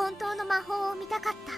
本当の魔法を見たかった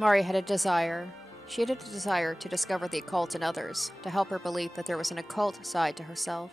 Mari had a desire. She had a desire to discover the occult in others, to help her believe that there was an occult side to herself.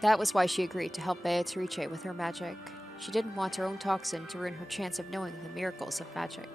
That was why she agreed to help Beatrice with her magic. She didn't want her own toxin to ruin her chance of knowing the miracles of magic.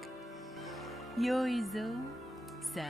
Yoizo, sa.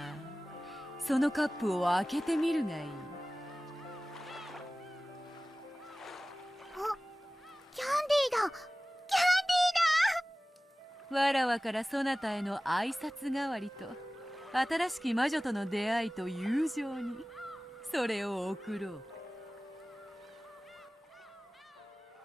わらわからそなたへの挨拶代わりと新しき魔女との出会いと友情にそれを送ろう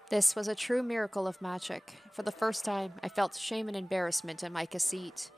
This was a true miracle of magic. For the first time, I felt shame and embarrassment in my conceit.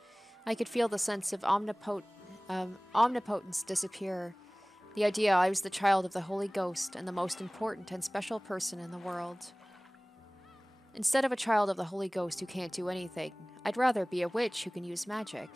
I could feel the sense of omnipot- um, omnipotence disappear. The idea I was the child of the Holy Ghost and the most important and special person in the world. Instead of a child of the Holy Ghost who can't do anything, I'd rather be a witch who can use magic.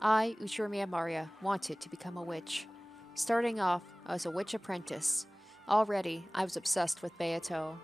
I, Ushiromiya Maria, wanted to become a witch. Starting off, as a witch apprentice. Already, I was obsessed with Beato.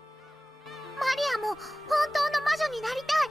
Maria も本当の魔女になりたい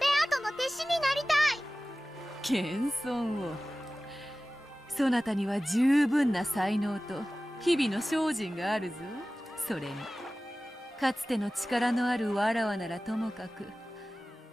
ベアトの弟子になりたい謙遜をそなたには十分な才能と日々の精進があるぞそれにかつての力のあるわらわならともかく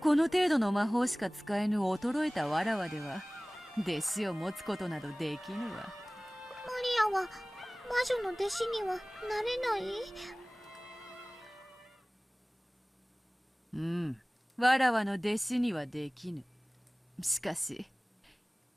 この程度の魔法しか使えぬ衰えたわらわでは弟子を持つことなどできぬわ。マリアは魔女の弟子にはなれない？うんわらわの弟子にはできぬ。しかし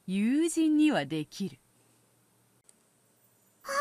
友人にはできる。本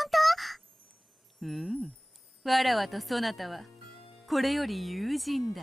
うんわらわとそなたはこれより友人だ。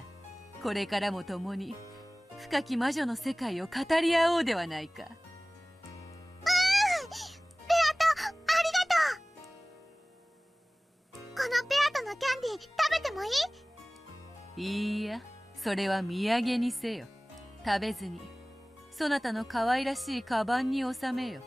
これからも共に深き魔女の世界を語り合おうではないか。当ベアトありがとう。このベアトのキャンディー食べてもいい？いいやそれは土産にせよ。食べずにそなたの可愛らしいカバンに収めよ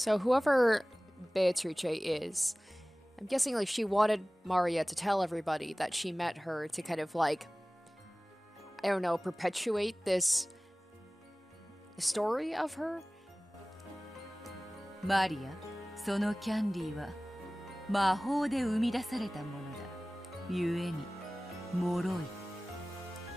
So whoever Beatrice is, I'm guessing like she wanted Maria to tell everybody that she met her to kind of like I don't know, perpetuate this story of her. マリアそのキャンディーは魔法で生み出されたものだゆえに脆い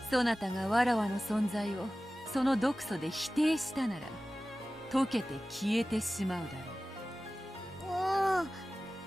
そなたがわらわの存在をその毒素で否定したなら 溶けて消えてしまうだろう。もう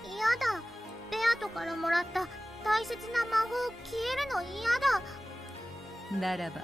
嫌だ。ベアトからもらった大切な魔法消えるの嫌だ。ならば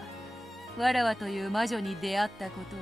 わらわという魔女に出会ったことを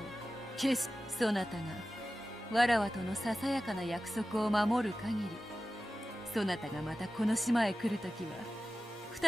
決しそなたがわらわとのささやかな約束を守る限りそなたがまたこの島へ来るときは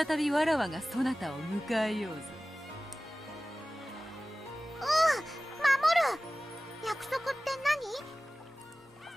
再びわらわがそなたを迎えようぞ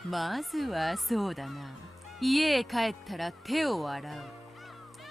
まずはそうだな家へ帰ったら手を洗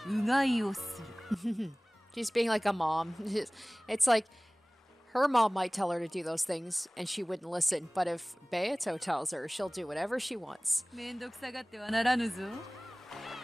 ううがいをする She's being like a mom. It's like her mom might tell her to do those things and she wouldn't listen, but if Beato tells her, she'll do whatever she wants. めんどくさがってはならぬぞ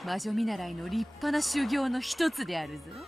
魔女見習いの立派な修行の一つであるぞ守る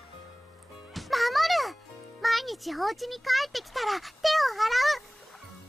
毎日お家に帰ってきたら手を洗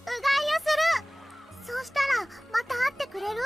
ううがいをするそうしたらまた会ってくれる？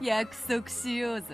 約束しようぞ。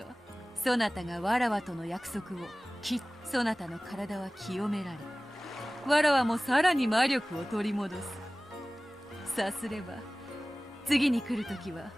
そなたがわらわとの約束をきっそなたの体は清められわらわもさらに魔力を取り戻す。さすれば次に来るときは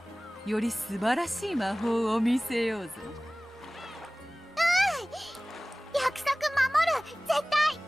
より素晴らしい魔法を見せようぞ。うん約束守る絶対。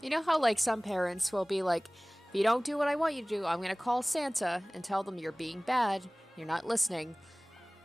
You know how like some parents will be like If you don't do what I want you to do, I'm going to call Santa and tell them you're being bad, you're not listening.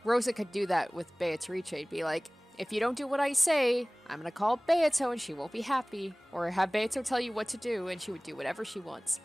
Rosa could do that with Beatrice. It'd be like, if you don't do what I say, I'm going to call Beato and she won't be happy. Or have Beato tell you what to do and she would do whatever she wants.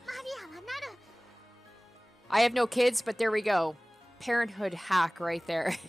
I have no kids, but there we go. Parenthood hack right there.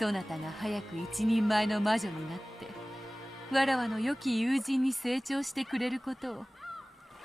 そなたが早く一人前の魔女になってわらわの良き友人に成長してくれることを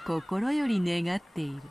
心より願っている。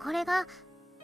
これが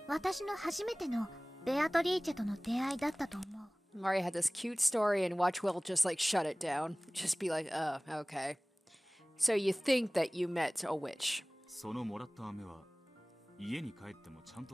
私の初めてのベアトリーチェとの出会いだったと思う。Maria had this cute story and watch Will just like shut it down. Just be like, oh, okay. So you think that you met a witch.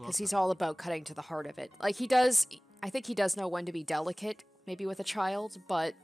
Because he's all about cutting to the heart of it. Like he does, I think he does know when to be delicate, maybe with a child, but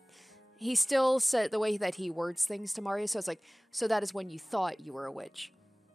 he still said the way that he words things to Maria. So it's like, so that is when you thought you were a witch.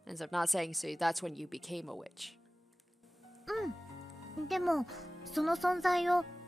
Ends up not saying, so that's when you became a witch. Mm.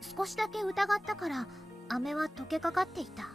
少しだけ疑ったから飴は溶けかかっていた。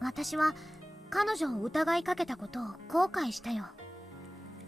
私は彼女を疑いかけたことを後悔したよ。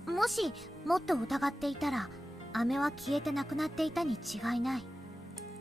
もしもっと疑っていたら飴は消えてなくなっていたに違いない。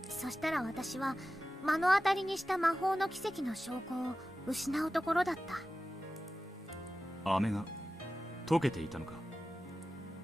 そしたら私は目の当たりにした魔法の奇跡の証拠を失うところだった。飴が溶けていたのか？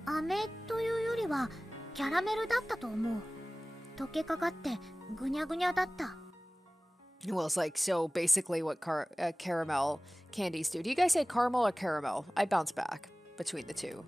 飴というよりはキャラメルだったと思う。溶けかかって ぐにゃぐにゃだった Well, it's like so basically what car- uh, caramel candies do. Do you guys say caramel or caramel? I bounce back between the two.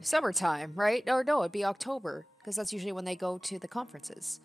Summertime, right? Or no, it'd be October because that's usually when they go to the conferences.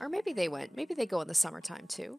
Or maybe they went. Maybe they go in the summertime too.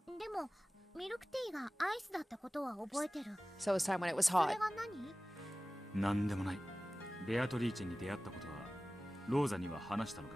So it was time when it was hot. 何でもないベアトリーチェに出会ったことは ローザには話したのか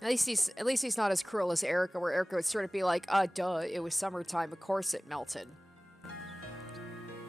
At least he's at least he's not as cruel as Erica, where Erica would sort of be like, "Uh, duh, it was summertime. Of course it melted."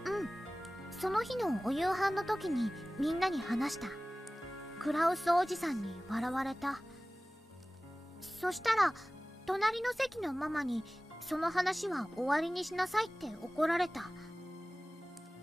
うん、その日のお夕飯の時にみんなに話した。クラウスおじさんに笑われた。そしたら隣の席のママにその話は終わりにしなさいって怒られた。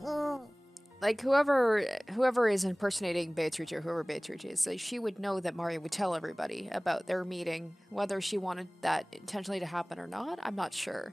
おお。Like whoever whoever is impersonating Beatrice or whoever Beatrice is, like, she would know that Mario would tell everybody about their meeting, whether she wanted that intentionally to happen or not. I'm not sure.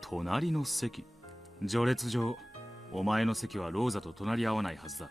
隣の席序列上お前の席はローザと隣り合わないはずだ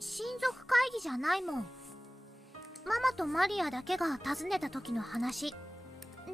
親族会議じゃないもんママとマリアだけが訪ねた時の話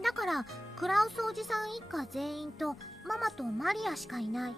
だからクラウスおじさん一家全員とママとマリアしかいない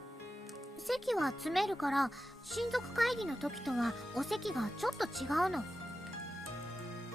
席は詰めるから親族会議の時とはお席がちょっと違うの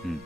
うん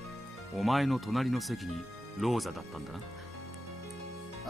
お前の隣の席にローザだったんだな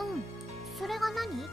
うんそれが何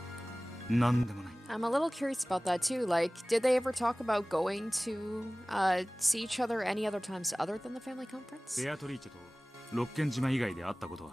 何でもない I'm a little curious about that too. Like, did they ever talk about going to uh, see each other any other times other than the family conference? ベアトリーチェと六軒島以外で会ったことは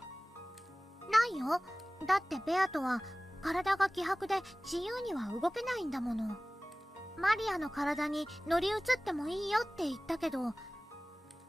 ないよだってベアとは体が希薄で自由には動けないんだもの。マリアの体に乗り移ってもいいよって言ったけど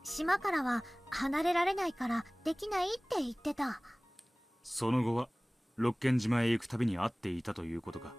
島からは離れられないからできないって言ってた。その後は六軒島へ行くたびに会っていたということか。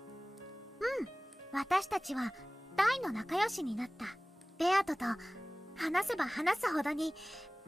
私たちは大の仲良しになった。ベアトと話せば話すほどに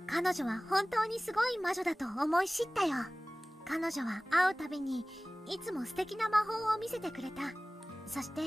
彼女は本当にすごい魔女だと思い知ったよ。彼女は会うたびにいつも素敵な魔法を見せてくれた。そして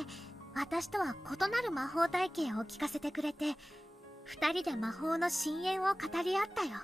私とは異なる魔法体系を聞かせてくれて二人で魔法の深淵を語り合ったよ。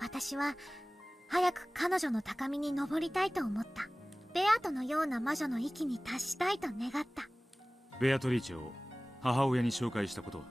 私は早く彼女の高みに登りたいと思った。ベアトのような魔女の域に達したいと願った。ベアトリーチェを母親に紹介したことは？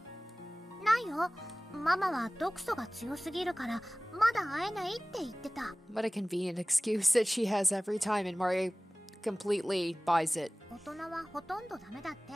ないよ。ママは毒素が強すぎるからまだ会えないって言ってた。What a convenient excuse that she has every time, and Mario completely buys it. 大人はほとんどダメだって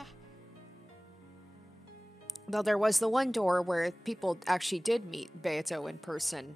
Though there was the one door where people actually did meet Beato in person.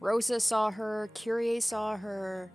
Rosa saw her, Kyrie saw her,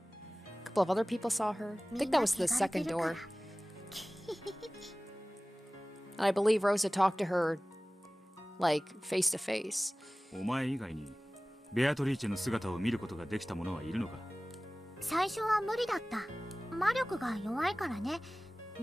a couple of other people saw her. I think that was the second door. And I believe Rosa talked to her like face to face. お前以外にベアトリーチェの姿を見ることができた者はいるのか最初は無理だった 魔力が弱いからね。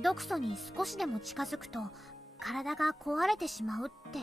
毒素に少しでも近づくと体が壊れてしまうって。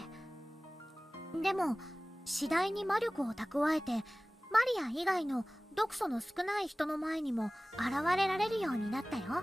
でも次第に魔力を蓄えてマリア以外の毒素の少ない人の前にも現れられるようになったよ。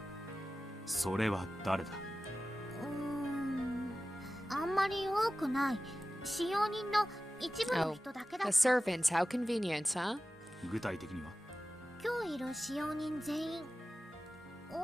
それは誰だ？うーん。あんまり多くない。使用人の一部の Oh, 人だけだ。た servants. How convenient, huh? 具体的には？今日いる使用人全員 お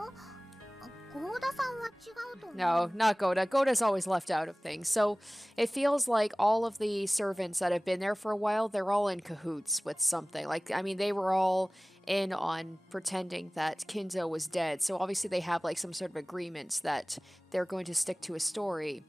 ゴーダさんは違うと思う No, not Goda. Goda's always left out of things. So it feels like all of the servants that have been there for a while, they're all in cahoots with something. Like, I mean, they were all in on pretending that Kinzo was dead. So obviously they have like some sort of agreements that they're going to stick to a story.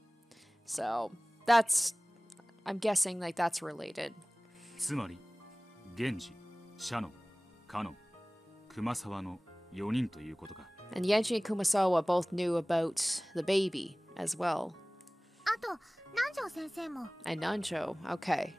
So that's, I'm guessing like that's related. つまり源氏シャノンカノン熊沢の4人ということか and Genji and Kumasawa both knew about the baby as well. And Nanjo, okay.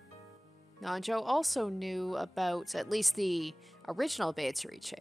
Nanjo also knew about at least the original Beatrice.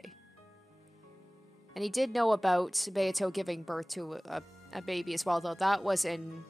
And he did know about Beato giving birth to a, a baby as well, though that was in...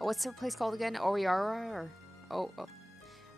Oh, what's the place called again? Oriara? Or, oh, oh.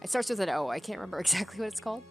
It starts with an O. I can't remember exactly what it's called.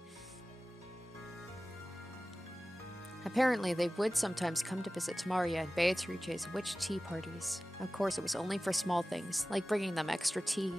Apparently, they would sometimes come to visit to Maria and Beatrice's witch tea parties. Of course, it was only for small things, like bringing them extra tea.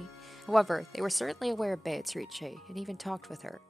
However, they were certainly aware of Beatrice and even talked with her.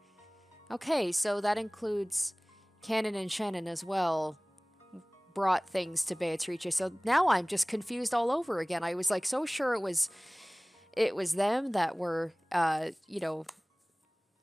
Okay, so that includes Kanon and Shannon as well brought things to Beatrice. So now I'm just confused all over again. I was like so sure it was it was them that were uh, you know,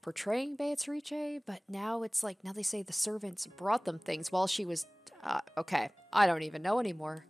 portraying Beatrice, but now it's like, now they say the servants brought them things while she was. Uh, okay, I don't even know anymore.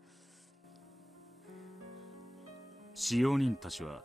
使用人たちは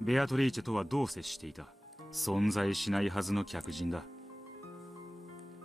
ベアトリーチェとはどう接していた存在しないはずの客人だ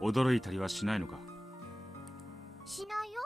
驚いたりはしないのかしないよ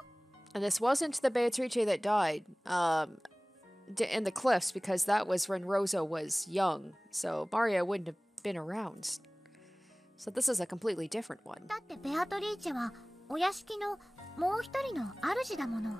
And this wasn't the Beatrice that died um, in the cliffs because that was when Rosa was young. So Maria wouldn't have been around. So this is a completely different one. だってベアトリーチェはお屋敷のもう一人の主だもの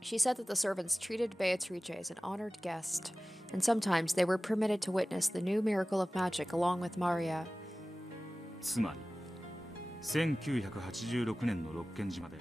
She said that the servants treated Beatrice as an honored guest, and sometimes they were permitted to witness the new miracle of magic along with Maria. つまり1986年の六軒島で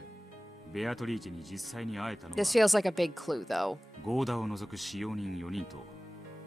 ベアトリーチェに実際に会えたのは This feels like a big clue, though. ゴーダを除く使用人4人と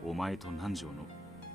お前と南條の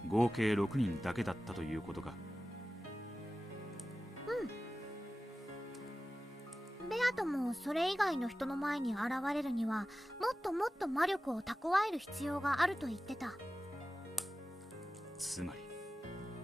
合計6人だけだったということか。ベアトもそれ以外の人の前に現れるにはもっともっと魔力を蓄える必要があると言ってた。つまり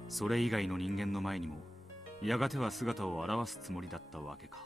それ以外の人間の前にもやがては姿を現すつもりだったわけか。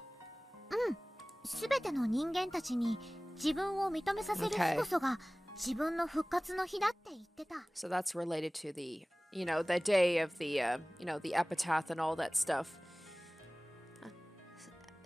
うん。全ての人間たちに自分を認めさせる日こそが 自分の復活の日だって言ってた So that's related to the you know, the day of the, uh, you know, the epitaph and all that stuff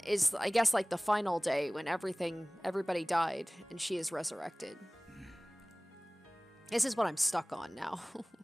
is, I guess, like the final day when everything, everybody died and she is resurrected. This is what I'm stuck on now.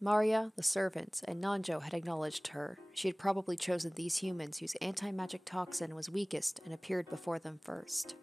Maria, the servant, and Nanjo had acknowledged her. She had probably chosen these humans whose anti magic toxin was weakest and appeared before them first.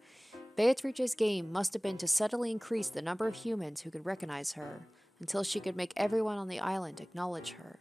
Beatrice's game must have been to steadily increase the number of humans who could recognize her, until she could make everyone on the island acknowledge her.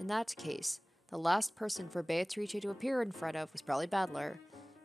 In that case, the last person for Beatrice to appear in front of was probably Battler.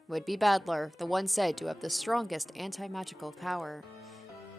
Would be Battler, the one said to have the strongest anti magical power.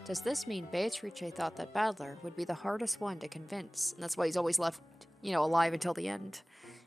Does this mean Beatrice thought that Battler would be the hardest one to convince, and that's why he's always left, you know, alive until the end?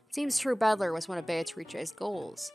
It seems true Battler was one of Beatrice's goals.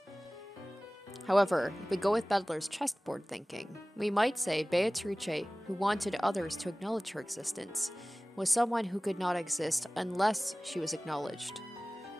However, if we go with Battler's chessboard thinking, we might say Beatrice, who wanted others to acknowledge her existence, was someone who could not exist unless she was acknowledged.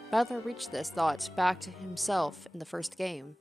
Battler reached this thought back to himself in the first game.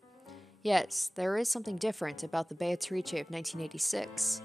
Yes, there is something different about the Beatrice of 1986.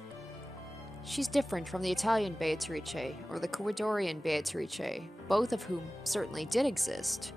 She's different from the Italian Beatrice or the Kuwadorian Beatrice, both of whom certainly did exist.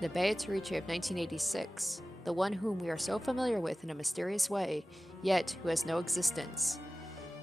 The Beatrice of 1986, the one whom we are so familiar with in a mysterious way, yet who has no existence.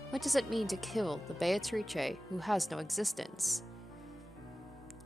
What does it mean to kill the Beatrice who has no existence?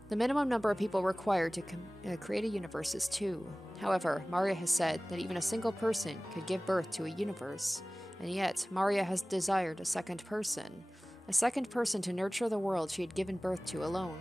The minimum number of people required to uh, create a universe is two. However, Maria has said that even a single person could give birth to a universe. And yet, Maria has desired a second person. A second person to nurture the world she had given birth to alone.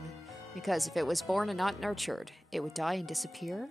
Because if it was born and not nurtured, it would die and disappear?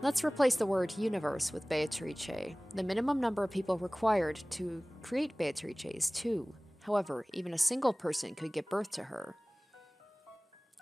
Let's replace the word universe with Beatrice. The minimum number of people required to create Beatrice is two. However, even a single person could give birth to her.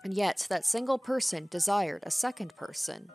And yet, that single person desired a second person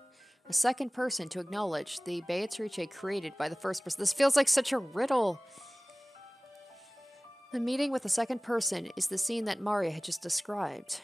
a second person to acknowledge the Beatrice created by the first person. This feels like such a riddle. The meeting with the second person is the scene that Maria had just described.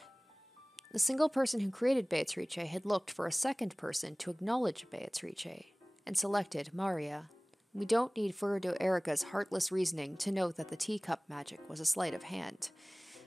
The single person who created Beatrice had looked for a second person to acknowledge Beatrice and selected Maria. We don't need Furudo Erika's heartless reasoning to know that the teacup magic was a sleight of hand.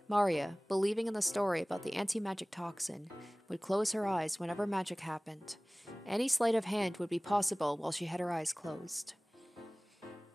Maria, believing in the story about the anti magic toxin, would close her eyes whenever magic happened. Any sleight of hand would be possible while she had her eyes closed.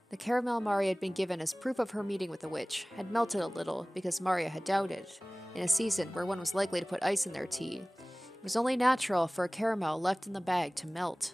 The caramel Maria had been given as proof of her meeting with the witch had melted a little because Maria had doubted. In a season where one was likely to put ice in their tea, it was only natural for a caramel left in the bag to melt.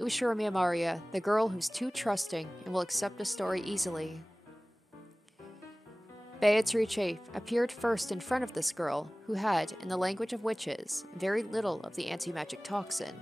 Ushiromiya Maria, the girl who's too trusting and will accept a story easily, Beatrice appeared first in front of this girl, who had, in the language of witches, very little of the anti magic toxin.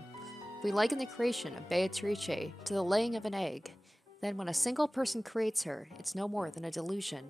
We liken the creation of Beatrice to the laying of an egg. Then, when a single person creates her, it's no more than a delusion,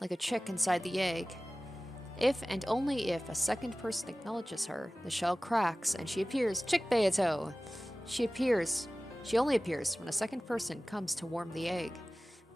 like a chick inside the egg. If and only if a second person acknowledges her, the shell cracks and she appears Chick Beato. She appears, she only appears when a second person comes to warm the egg.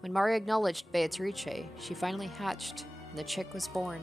When Maria acknowledged Beatrice, she finally hatched, and the chick was born.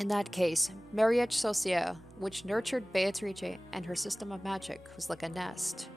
In that case, Mariage Sorcière, which nurtured Beatrice and her system of magic, was like a nest.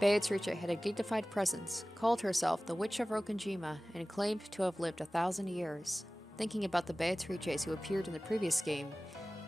Beatrice had a dignified presence, called herself the Witch of Rokkenjima, and claimed to have lived a thousand years. Thinking about the Beatrices who appeared in the previous game,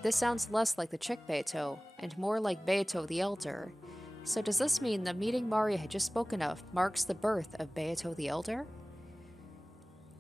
this sounds less like the chick Beato, and more like Beato the Elder, so does this mean the meeting Maria had just spoken of marks the birth of Beato the Elder?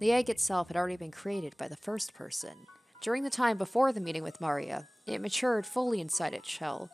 The egg itself had already been created by the first person. During the time before the meeting with Maria, it matured fully inside its shell,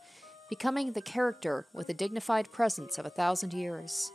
becoming the character with the dignified presence of a thousand years.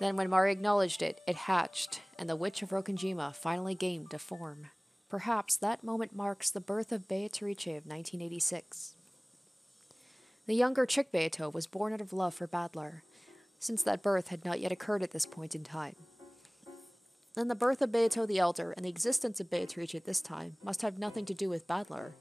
Then, when Maria acknowledged it, it hatched, and the Witch of Rokkenjima finally gained a form. Perhaps that moment marks the birth of Beatrice of 1986. The younger Chick Beato was born out of love for Battler, since that birth had not yet occurred at this point in time. Then the birth of Beato the Elder and the existence of Beatrice at this time must have nothing to do with Battler.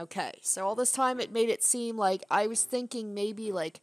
Okay, so all this time it made it seem like I was thinking maybe like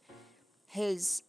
his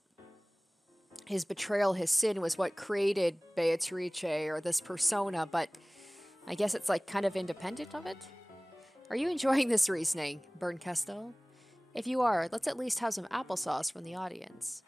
his betrayal, his sin was what created Beatrice or this persona, but I guess it's like kind of independent of it? Are you enjoying this reasoning, Bernkastel? If you are, let's at least have some applesauce from the audience.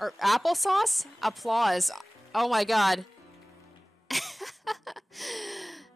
Or applesauce? Applause. Oh my god.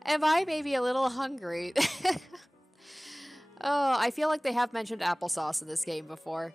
Am I maybe a little hungry? oh, I feel like they have mentioned applesauce in this game before.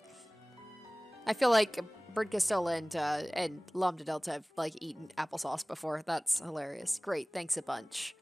I feel like Bert Castell and uh, and Lambda Delta have like eaten applesauce before. That's hilarious. Great, thanks a bunch.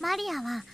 マリアは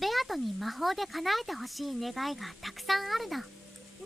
ベアトに魔法で叶えてほしい願いがたくさんあるのだ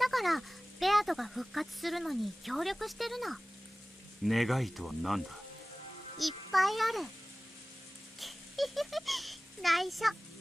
からベアトが復活するのに協力してるの願いとは何だいっぱいある内緒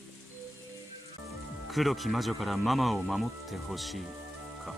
黒き魔女からママを守ってほしいか。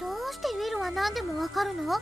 どうしてウィルは何でもわかるの？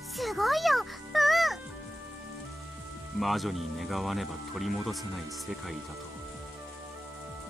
すごいよ。魔女に願わねば取り戻せない世界だ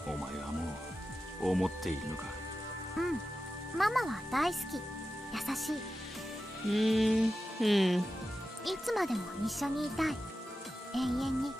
とお前はもう思っているのか？うん。うんママは大好き。優しい。Hmm. Hmm. いつまでも一緒にいたい。永遠に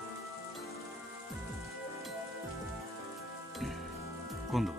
今度は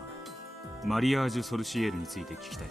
マリアージュ・ソルシエルについて聞きたい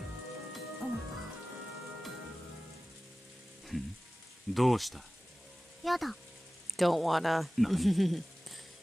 どうしたやだ Don't wanna. 何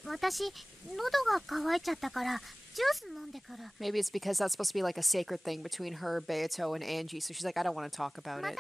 私喉が渇いちゃったからジュース飲んでくる Maybe it's because that's supposed to be like a sacred thing between her, Beato, and Angie. So she's like, I don't want to talk about また it. ね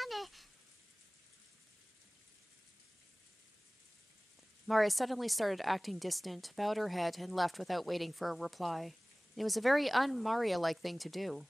Maria suddenly started acting distant, bowed her head, and left without waiting for a reply. It was a very un Maria like thing to do.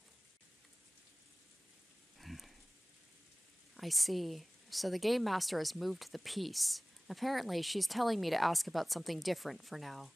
I see. So the game master has moved the piece. Apparently, she's telling me to ask about something different for now.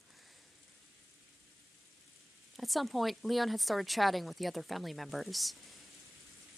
At some point, Leon had started chatting with the other family members.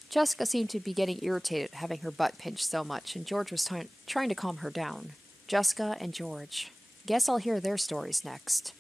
Jessica seemed to be getting irritated at having her butt pinched so much, and George was trying to calm her down. Jessica and George. Guess I'll hear their stories next.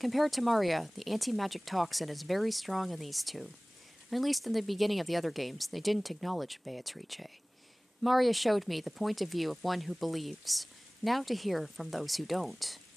Compared to Maria, the anti magic toxin is very strong in these two. At least in the beginning of the other games, they didn't acknowledge Beatrice. Maria showed me the point of view of one who believes. Now to hear from those who don't.「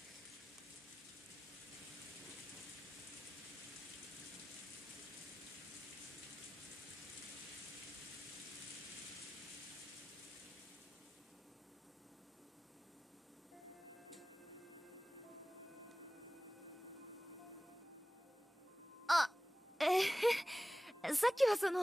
さっきはその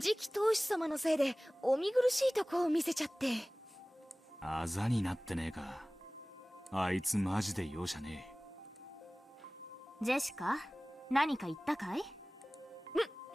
次期当主様のせいでお見苦しいとこを見せちゃってあざになってねえかあいつマジで容赦ねジェシカ何か言ったかい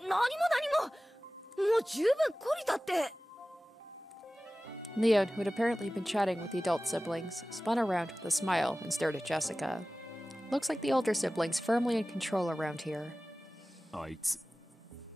何も何ももう十分懲りたって Leon, who had apparently been chatting with the adult siblings, spun around with a smile and stared at Jessica. Looks like the older siblings firmly in control around here. えあいつ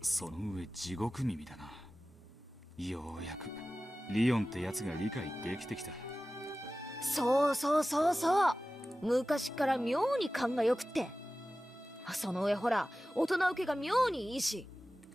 その上地獄耳だな。ようやくリオンってやつが理解できてきた。そうそうそうそう。昔から妙に勘がよくって。その上ほら大人受けが妙にいいし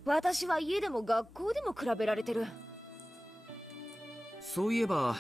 私は家でも学校でも比べられてる。そういえば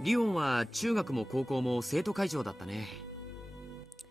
リオンは中学も高校も生徒会長だったね。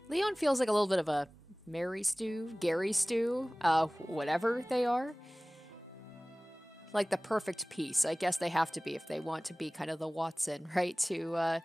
Leon feels like a little bit of a Mary Stew, Gary Stew, uh, whatever they are. Like the perfect piece. I guess they have to be if they want to be kind of the Watson, right? To uh,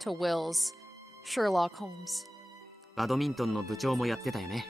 to Will's Sherlock Holmes. バドミントンの部長もやってたよね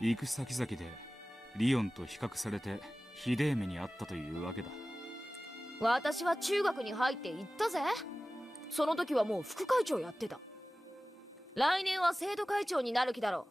行く先々でリオンと比較されてひでえ目にあったというわけだ私は中学に入って行ったぜその時はもう副会長やってた来年は生徒会長になる気だろ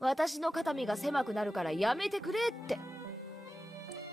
う。私の肩身が狭くなるからやめてくれって。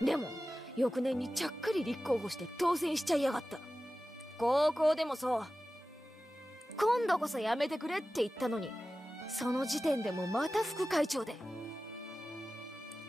でも翌年にちゃっかり立候補して当選しちゃいやがった。高校でもそう。今度こそやめてくれって言ったのにその時点でもまた副会長で。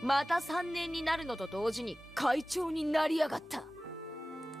また3年になるのと同時に会長になりやがった。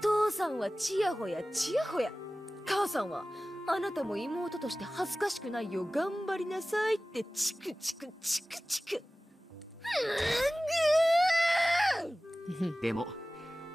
父さんはちやほやちやほや母さんはあなたも妹として恥ずかしくないよ。頑張りなさいってチクチクチクチク。でも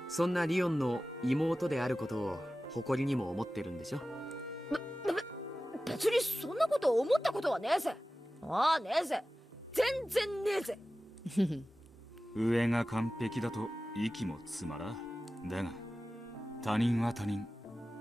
そんなリオンの妹であることを誇りにも思ってるんでしょ？別にそんなこと思ったことはねえぜ。ああねえぜ。全然ねえぜ。上が完璧だと息も詰まらだが他人は他人。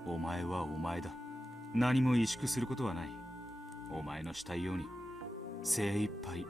お前はお前だ何も萎縮することはない。お前のしたいように精一杯好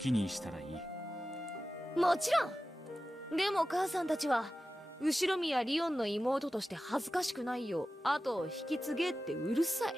きにしたらいい。もちろん。でも母さんたちは後ろ宮リオンの妹として恥ずかしくないよ。後を引き継げってうるさい。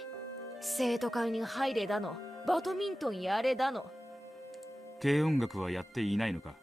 生徒会に入れだの。バドミントンやれだの。軽音楽はやっていないのか？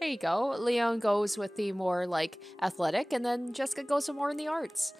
There you go. Leon goes with the more like athletic, and then Jessica goes more in the arts.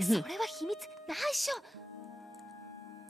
それは秘密ないっしょ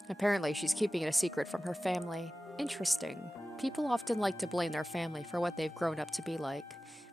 Apparently, she's keeping it a secret from her family. Interesting. People often like to blame their family for what they've grown up to be like.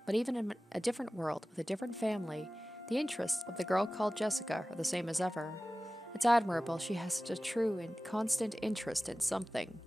But even in a different world with a different family, the interests of the girl called Jessica are the same as ever. It's admirable she has such a true and constant interest in something.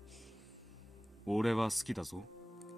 俺は好きだぞ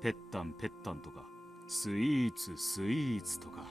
ペッタンペッタンとかスイーツスイーツとか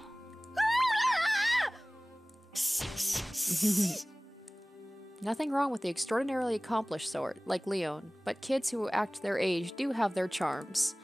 Nothing wrong with the extraordinarily accomplished sort, like Leon, but kids who act their age do have their charms.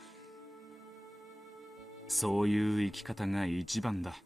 そういう生き方が一番だ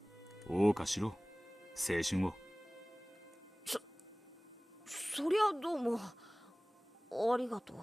謳歌しろ青春をそりゃどうもありがとう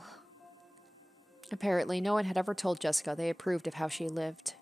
Apparently, no one had ever told Jessica they approved of how she lived.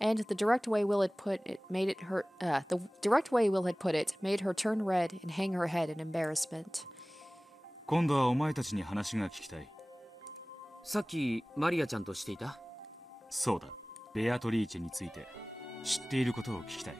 And the direct way Will had put it made it her uh, the direct way Will had put it made her turn red and hang her head in embarrassment. 今度はお前たちに話が聞きたいさっきマリアちゃんとしていたそうだベアトリーチェについて知っていることを聞きたい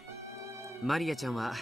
マリアちゃんは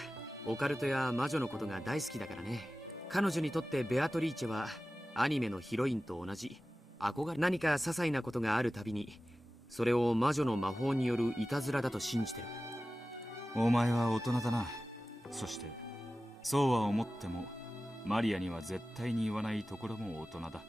オカルトや魔女のことが大好きだからね彼女にとってベアトリーチェはアニメのヒロインと同じ憧れ何か些細なことがあるたびにそれを魔女の魔法によるいたずらだと信じてる。お前は大人だな。そしてそうは思ってもマリアには絶対に言わないところも大人だ。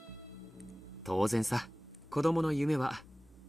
当然さ。子供の夢は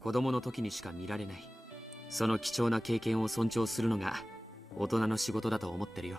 子供の時にしか見られない。その貴重な経験を尊重するのが大人の仕事だと思ってるよ。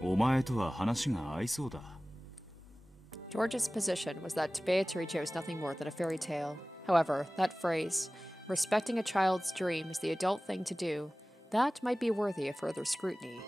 お前とは話が合いそうだ George's position was that Beatrice was nothing more than a fairy tale. However, that phrase, respecting a child's dream is the adult thing to do, that might be worthy of further scrutiny.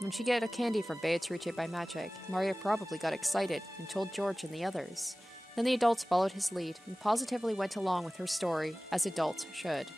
When she got a candy from Beatrice by magic, Maria probably got excited and told George and the others. Then the adults followed his lead and positively went along with her story, as adults should.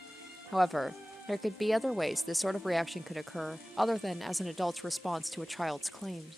However, there could be other ways this sort of reaction could occur, other than as an adult's response to a child's claim.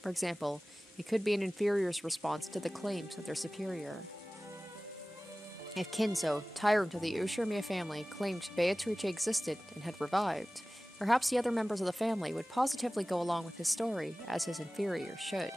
For example, it could be an inferior's response to the claims of their superior. If Kinzo, tyrant of the Ushiromiya family, claimed Beatrice existed and had revived, perhaps the other members of the family would positively go along with his story, as his inferior should.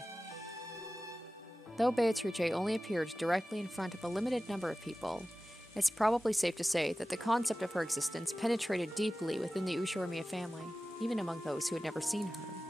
Though Beatrice only appeared directly in front of a limited number of people, it's probably safe to say that the concept of her existence penetrated deeply within the Ushiromiya family, even among those who had never seen her.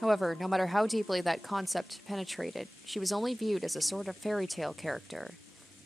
However, no matter how deeply that concept penetrated, she was only viewed as a sort of fairy tale character.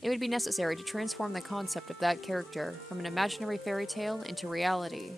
It would be necessary to transform the concept of that character from an imaginary fairy tale into reality.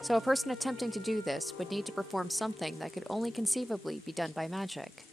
So, a person attempting to do this would need to perform something that could only conceivably be done by magic.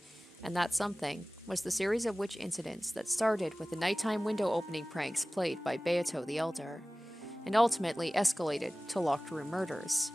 And that something was the series of witch incidents that started with the nighttime window opening pranks played by Beato the Elder, and ultimately escalated to locked room murders.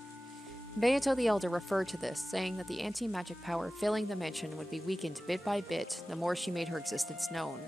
Beato the Elder referred to this, saying that the anti magic power filling the mansion would be weakened bit by bit the more she made her existence known.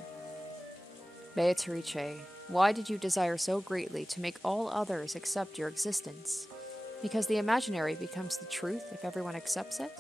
Beatrice, why did you desire so greatly to make all others accept your existence? Because the imaginary becomes the truth if everyone accepts it?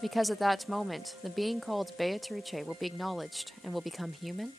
Because at that moment, the being called Beatrice will be acknowledged and will become human?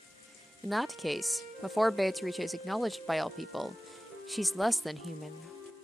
In that case, before Beatrice is acknowledged by all people, she's less than human.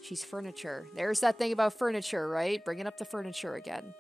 She's furniture. There's that thing about furniture, right? Bringing up the furniture again.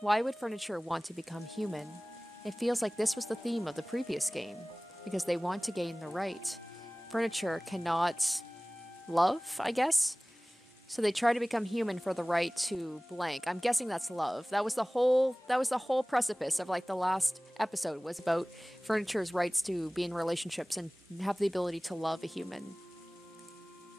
Why would furniture want to become human? It feels like this was the theme of the previous game, because they want to gain the right. Furniture cannot love, I guess? So they try to become human for the right to blank. I'm guessing that's love. That was the whole that was the whole precipice of like the last episode was about furniture's rights to be in relationships and have the ability to love a human.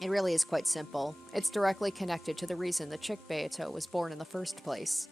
It really is quite simple. It's directly connected to the reason the chick Beato was born in the first place.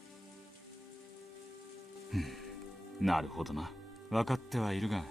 なるほどな分かってはいるが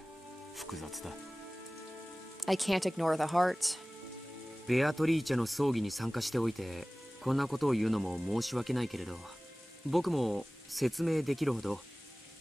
複雑だ I can't ignore the heart. ベアトリーチェの葬儀に参加しておいてこんなことを言うのも申し訳ないけれど僕も説明できるほど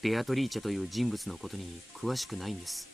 ベアトリーチェという人物のことに詳しくないんです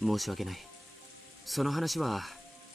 申し訳ないその話は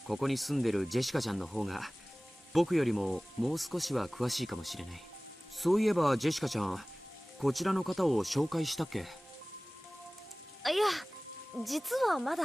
ここに住んでるジェシカちゃんの方が僕よりももう少しは詳しいかもしれない。そういえばジェシカちゃんこちらの方を紹介したっけ？いや実はまだ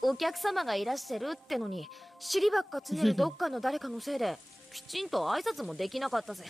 お客様がいらっしゃるってのに尻ばっかつねるどっかの誰かのせいで きちんと挨拶もできなかったぜ。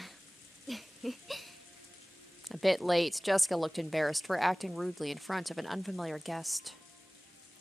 A bit late, Jessica looked embarrassed for acting rudely in front of an unfamiliar guest.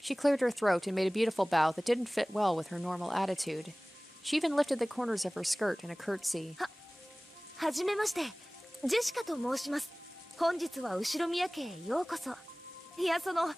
She cleared her throat and made a beautiful bow that didn't fit well with her normal attitude. She even lifted the corners of her skirt in a curtsy. Hajimemashite, Jessica と申します。本日は右代宮家ようこそ。いやその、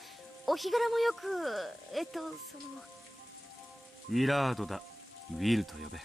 お日柄もよく、えっとその。Willard だ。Will と呼べ。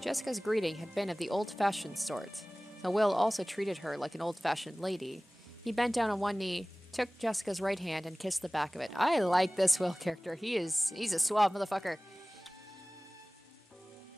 Jessica's greeting had been of the old fashioned sort so Will also treated her like an old fashioned lady. He bent down on one knee, took Jessica's right hand, and kissed the back of it. I like this Will character. He is he's a suave motherfucker.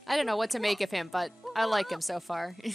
I don't know what to make of him, but I like him so far.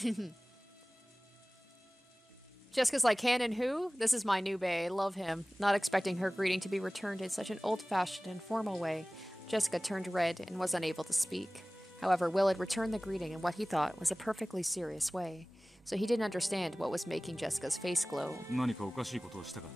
Jessica's like, Kanon who? This is my new bae. Love him. Not expecting her greeting to be returned in such an old fashioned and formal way, Jessica turned red and was unable to speak. However, Will had returned the greeting in what he thought was a perfectly serious way, so he didn't understand what was making Jessica's face glow. 何かおかしいことをしたか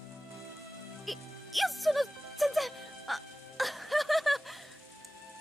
いいやその全然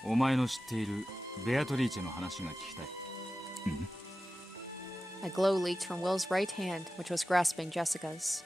お前の知っているベアトリーチェの話が聞きたい A glow leaked from Will's right hand, which was grasping Jessica's.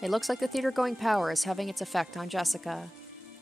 It looks like the theater going power is having its effect on Jessica.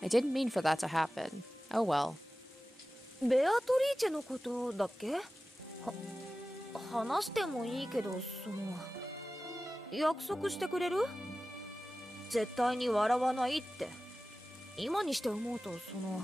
I didn't mean for that to happen. Oh well. ベアトリーチェのことだっけ？は話してもいいけどその約束してくれる？絶対に笑わないって。今にして思うとその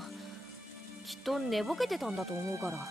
きっと寝ぼけてたんだと思うから。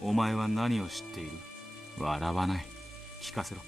お前は何を知っている？笑わない。聞かせろ。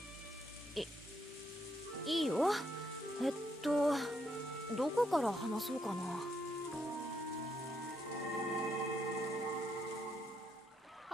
いいよ。えっとどこから話そうかな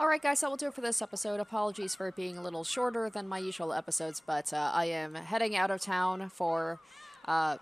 Alright, guys, that will do it for this episode. Apologies for being a little shorter than my usual episodes, but uh, I am heading out of town for uh,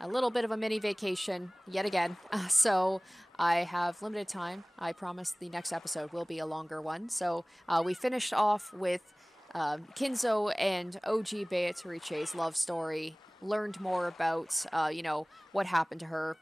a little bit of a mini vacation yet again. So I have limited time. I promise the next episode will be a longer one. So uh, we finished off with um, Kinzo and OG Beatrice's love story. Learned more about, uh, you know, what happened to her.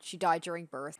She died during birth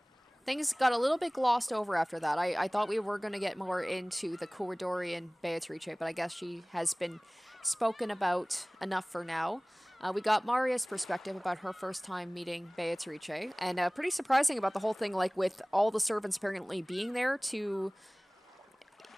things got a little bit glossed over after that. I, I thought we were going to get more into the Kuwadorian Beatrice, but I guess she has been spoken about enough for now. Uh, we got Maria's perspective about her first time meeting Beatrice, and uh, pretty surprising about the whole thing, like with all the servants apparently being there to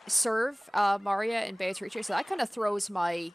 serve uh, Maria and Beatrice. So that kind of throws my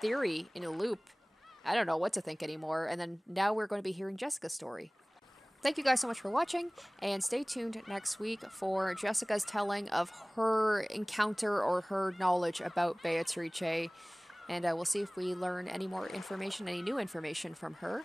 theory in a loop. I don't know what to think anymore. And then now we're going to be hearing Jessica's story. Thank you guys so much for watching, and stay tuned next week for Jessica's telling of her encounter or her knowledge about Beatrice. And uh, we'll see if we learn any more information, any new information from her.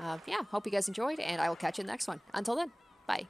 Uh, yeah, hope you guys enjoyed, and I will catch you in the next one. Until then, bye.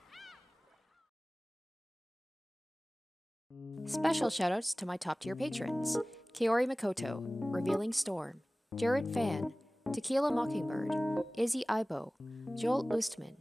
Special shoutouts to my top tier patrons Kiori Makoto, Revealing Storm, Jared Fan, Tequila Mockingbird, Izzy Ibo, Joel Oostman,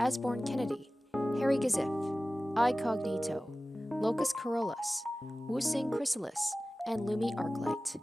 Asborn Kennedy, Harry Gazif, Icognito, Locus Corollas, Wu Sing Chrysalis, and Lumi Arclight.